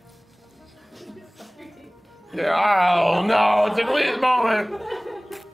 yeah, oh no, it's a Glee's moment.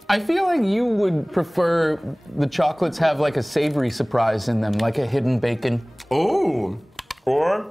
I feel like you would prefer the chocolates have like a savory surprise in them, like a hidden bacon. Ooh. Or,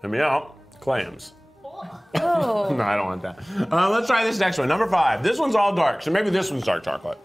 hear me out, clams. Oh. No, I don't want that. Uh, let's try this next one. Number five. This one's all dark, so maybe this one's dark chocolate.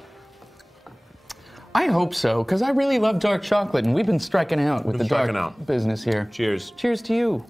I hope so, because I really love dark chocolate, and we've been striking out with Been the dark out. business here. Cheers. Cheers to you.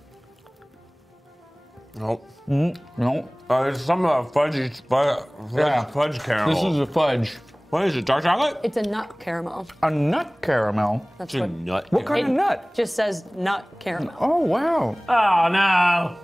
Nope. No, Uh, there's some uh, fudgy, fudge, Yeah. fudge caramel. this is a fudge. what is it? Dark chocolate? It's a nut caramel. A nut caramel. That's It's a nut. What kind of It nut? just says nut caramel. Oh wow. Oh no!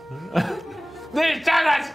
These chocolates!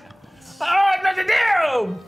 Oh, what to do?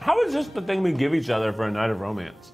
How is this the thing we give each other for a night of romance?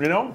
You know?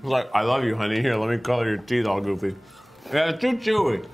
It's like, I love you, honey. Here, let me color your teeth all goofy. Yeah, it's too chewy.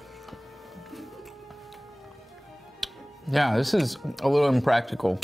Yeah, this is a little impractical.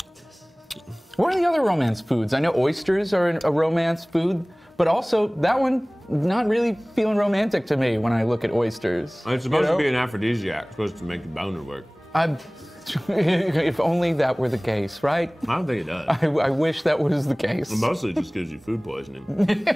What are the other romance foods? I know oysters are a romance food, but also that one not really feeling romantic to me when I look at oysters. It's supposed You know? to be an aphrodisiac, it's supposed to make the boner work. I'm, if only that were the case, right? I don't think it does. I, I wish that was the case. Mostly just gives you food poisoning.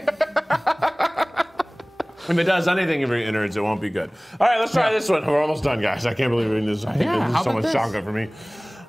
if it does anything in your innards, it won't be good. All right, let's try this one. We're almost done, guys. I can't believe we're in this. I think Yeah, this how is so much this? chocolate for me.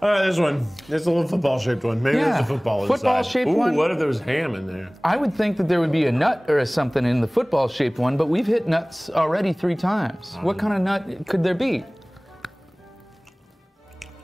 All right, this one. It's a little football-shaped one. Maybe Yeah, there's a football inside. football-shaped Ooh, one. what if there was ham in there? I would think that there would be a nut or something in the football shaped one, but we've hit nuts already three times. What kind of nut could there be?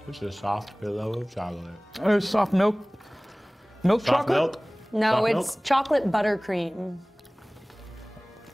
It's a soft pillow of chocolate. Or soft milk? Milk Soft chocolate? milk? No, Soft it's milk? chocolate buttercream.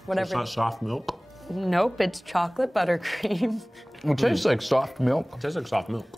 It's Whatever. not soft milk. Nope, it's chocolate buttercream. It tastes like soft milk. It tastes like soft milk.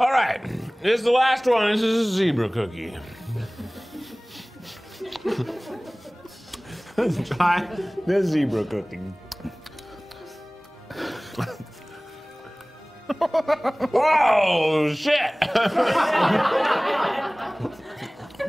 All right, this is the last one. This is a zebra cookie. Let's try the zebra cookie. Whoa, shit!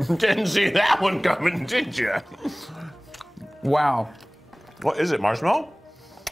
Didn't see that one coming, did you? Wow. What is it, marshmallow?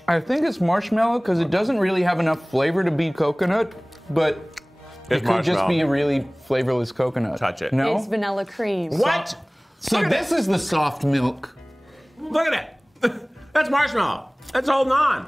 I think it's marshmallow because it doesn't really have enough flavor to be coconut, but it could just be a really flavorless coconut. Touch it. No? It's vanilla cream. What? so this is the soft milk. Look at it. That's marshmallow. It's holding on.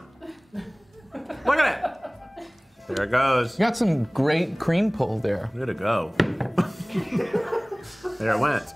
Look at it. There it goes. You got some great cream pull there. Way to go. there it went.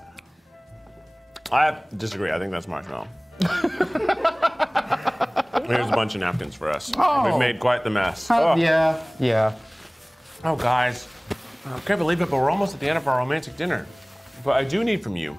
I disagree. I think that's marshmallow. Here's a bunch of napkins for us. Oh. We've made quite the mess. Oh, Oh, yeah, yeah. oh, guys. I can't believe it, but we're almost at the end of our romantic dinner. But I do need from you,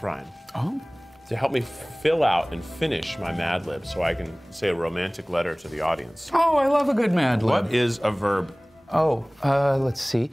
Brian, Oh, to help me fill out and finish my Mad Lib so I can say a romantic letter to the audience. oh, I love a good Mad Lib. What is a verb? Oh, uh, let's see.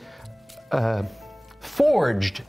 Uh, forged.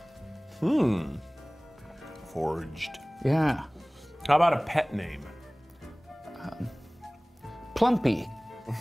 Forged. Yeah. How about a pet name? Plumpy.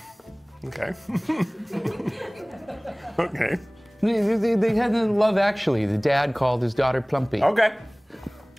Okay. okay. They, they, they had in Love Actually. The dad called his daughter Plumpy. Okay.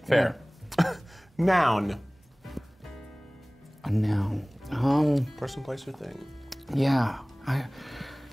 Fair. Noun. A noun. Um, Person, place, or thing. yeah. I,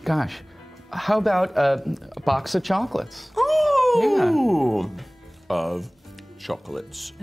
gosh. How about uh, a box of chocolates? Ooh. Of chocolates.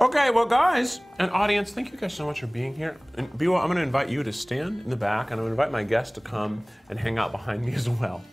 Okay, well, guys and audience, thank you guys so much for being here. And Biwa, I'm going to invite you to stand in the back, and I'm going to invite my guests to come and hang out behind me as well.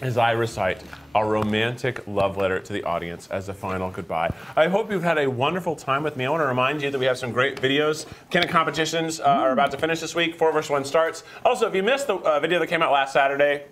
As I recite a romantic love letter to the audience as a final goodbye. I hope you've had a wonderful time with me. I want to remind you that we have some great videos. Canon competitions uh, are about to finish this week. Four versus one starts. Also, if you missed the uh, video that came out last Saturday,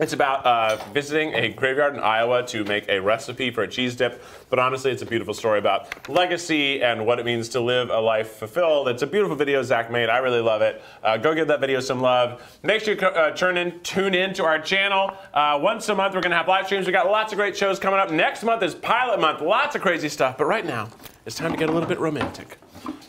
it's about uh, visiting a graveyard in Iowa to make a recipe for a cheese dip. But honestly, it's a beautiful story about legacy and what it means to live a life fulfilled. It's a beautiful video Zach made. I really love it. Uh, go give that video some love. Make sure you uh, turn in, tune in to our channel. Uh, once a month, we're going to have live streams. We've got lots of great shows coming up. Next month is Pilot Month. Lots of crazy stuff. But right now, it's time to get a little bit romantic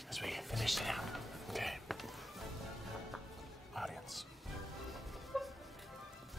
as we finish it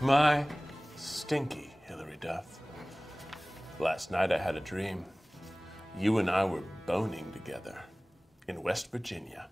My stinky Hilary Duff. Last night I had a dream. You and I were boning together in West Virginia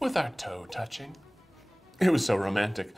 with our toe touching. It was so romantic.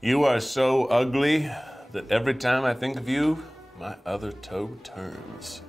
You are so ugly that every time I think of you, my other toe turns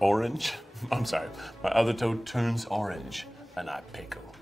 orange. I'm sorry, my other toe turns orange and I pickle.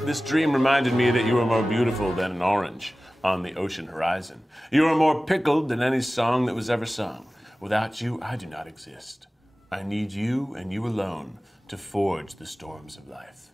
This dream reminded me that you are more beautiful than an orange on the ocean horizon. You are more pickled than any song that was ever sung. Without you, I do not exist. I need you and you alone to forge the storms of life.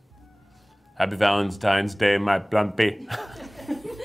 Happy Valentine's Day, my plumpy.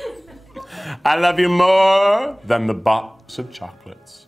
I love you more than the box of chocolates.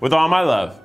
With all my love.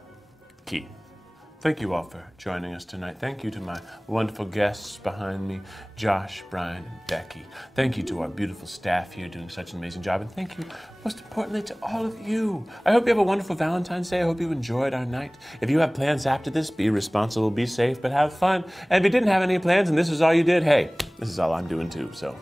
Thank you all for joining us tonight. Thank you to my wonderful guests behind me, Josh, Brian, and Becky. Thank you to our beautiful staff here doing such an amazing job. And thank you, most importantly, to all of you. I hope you have a wonderful Valentine's Day. I hope you enjoyed our night. If you have plans after this, be responsible, be safe, but have fun. And if you didn't have any plans and this is all you did, hey, this is all I'm doing too, so.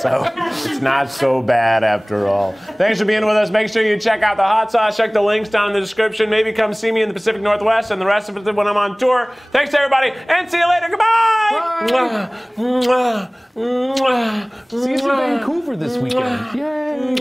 So it's not so bad after all. Thanks for being with us. Make sure you check out the hot sauce. Check the links down in the description. Maybe come see me in the Pacific Northwest and the rest of it when I'm on tour. Thanks to everybody and see you later. Goodbye. Mwah, See us in Vancouver this weekend. Yay!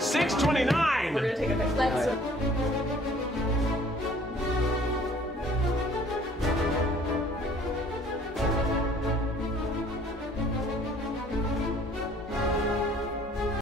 629.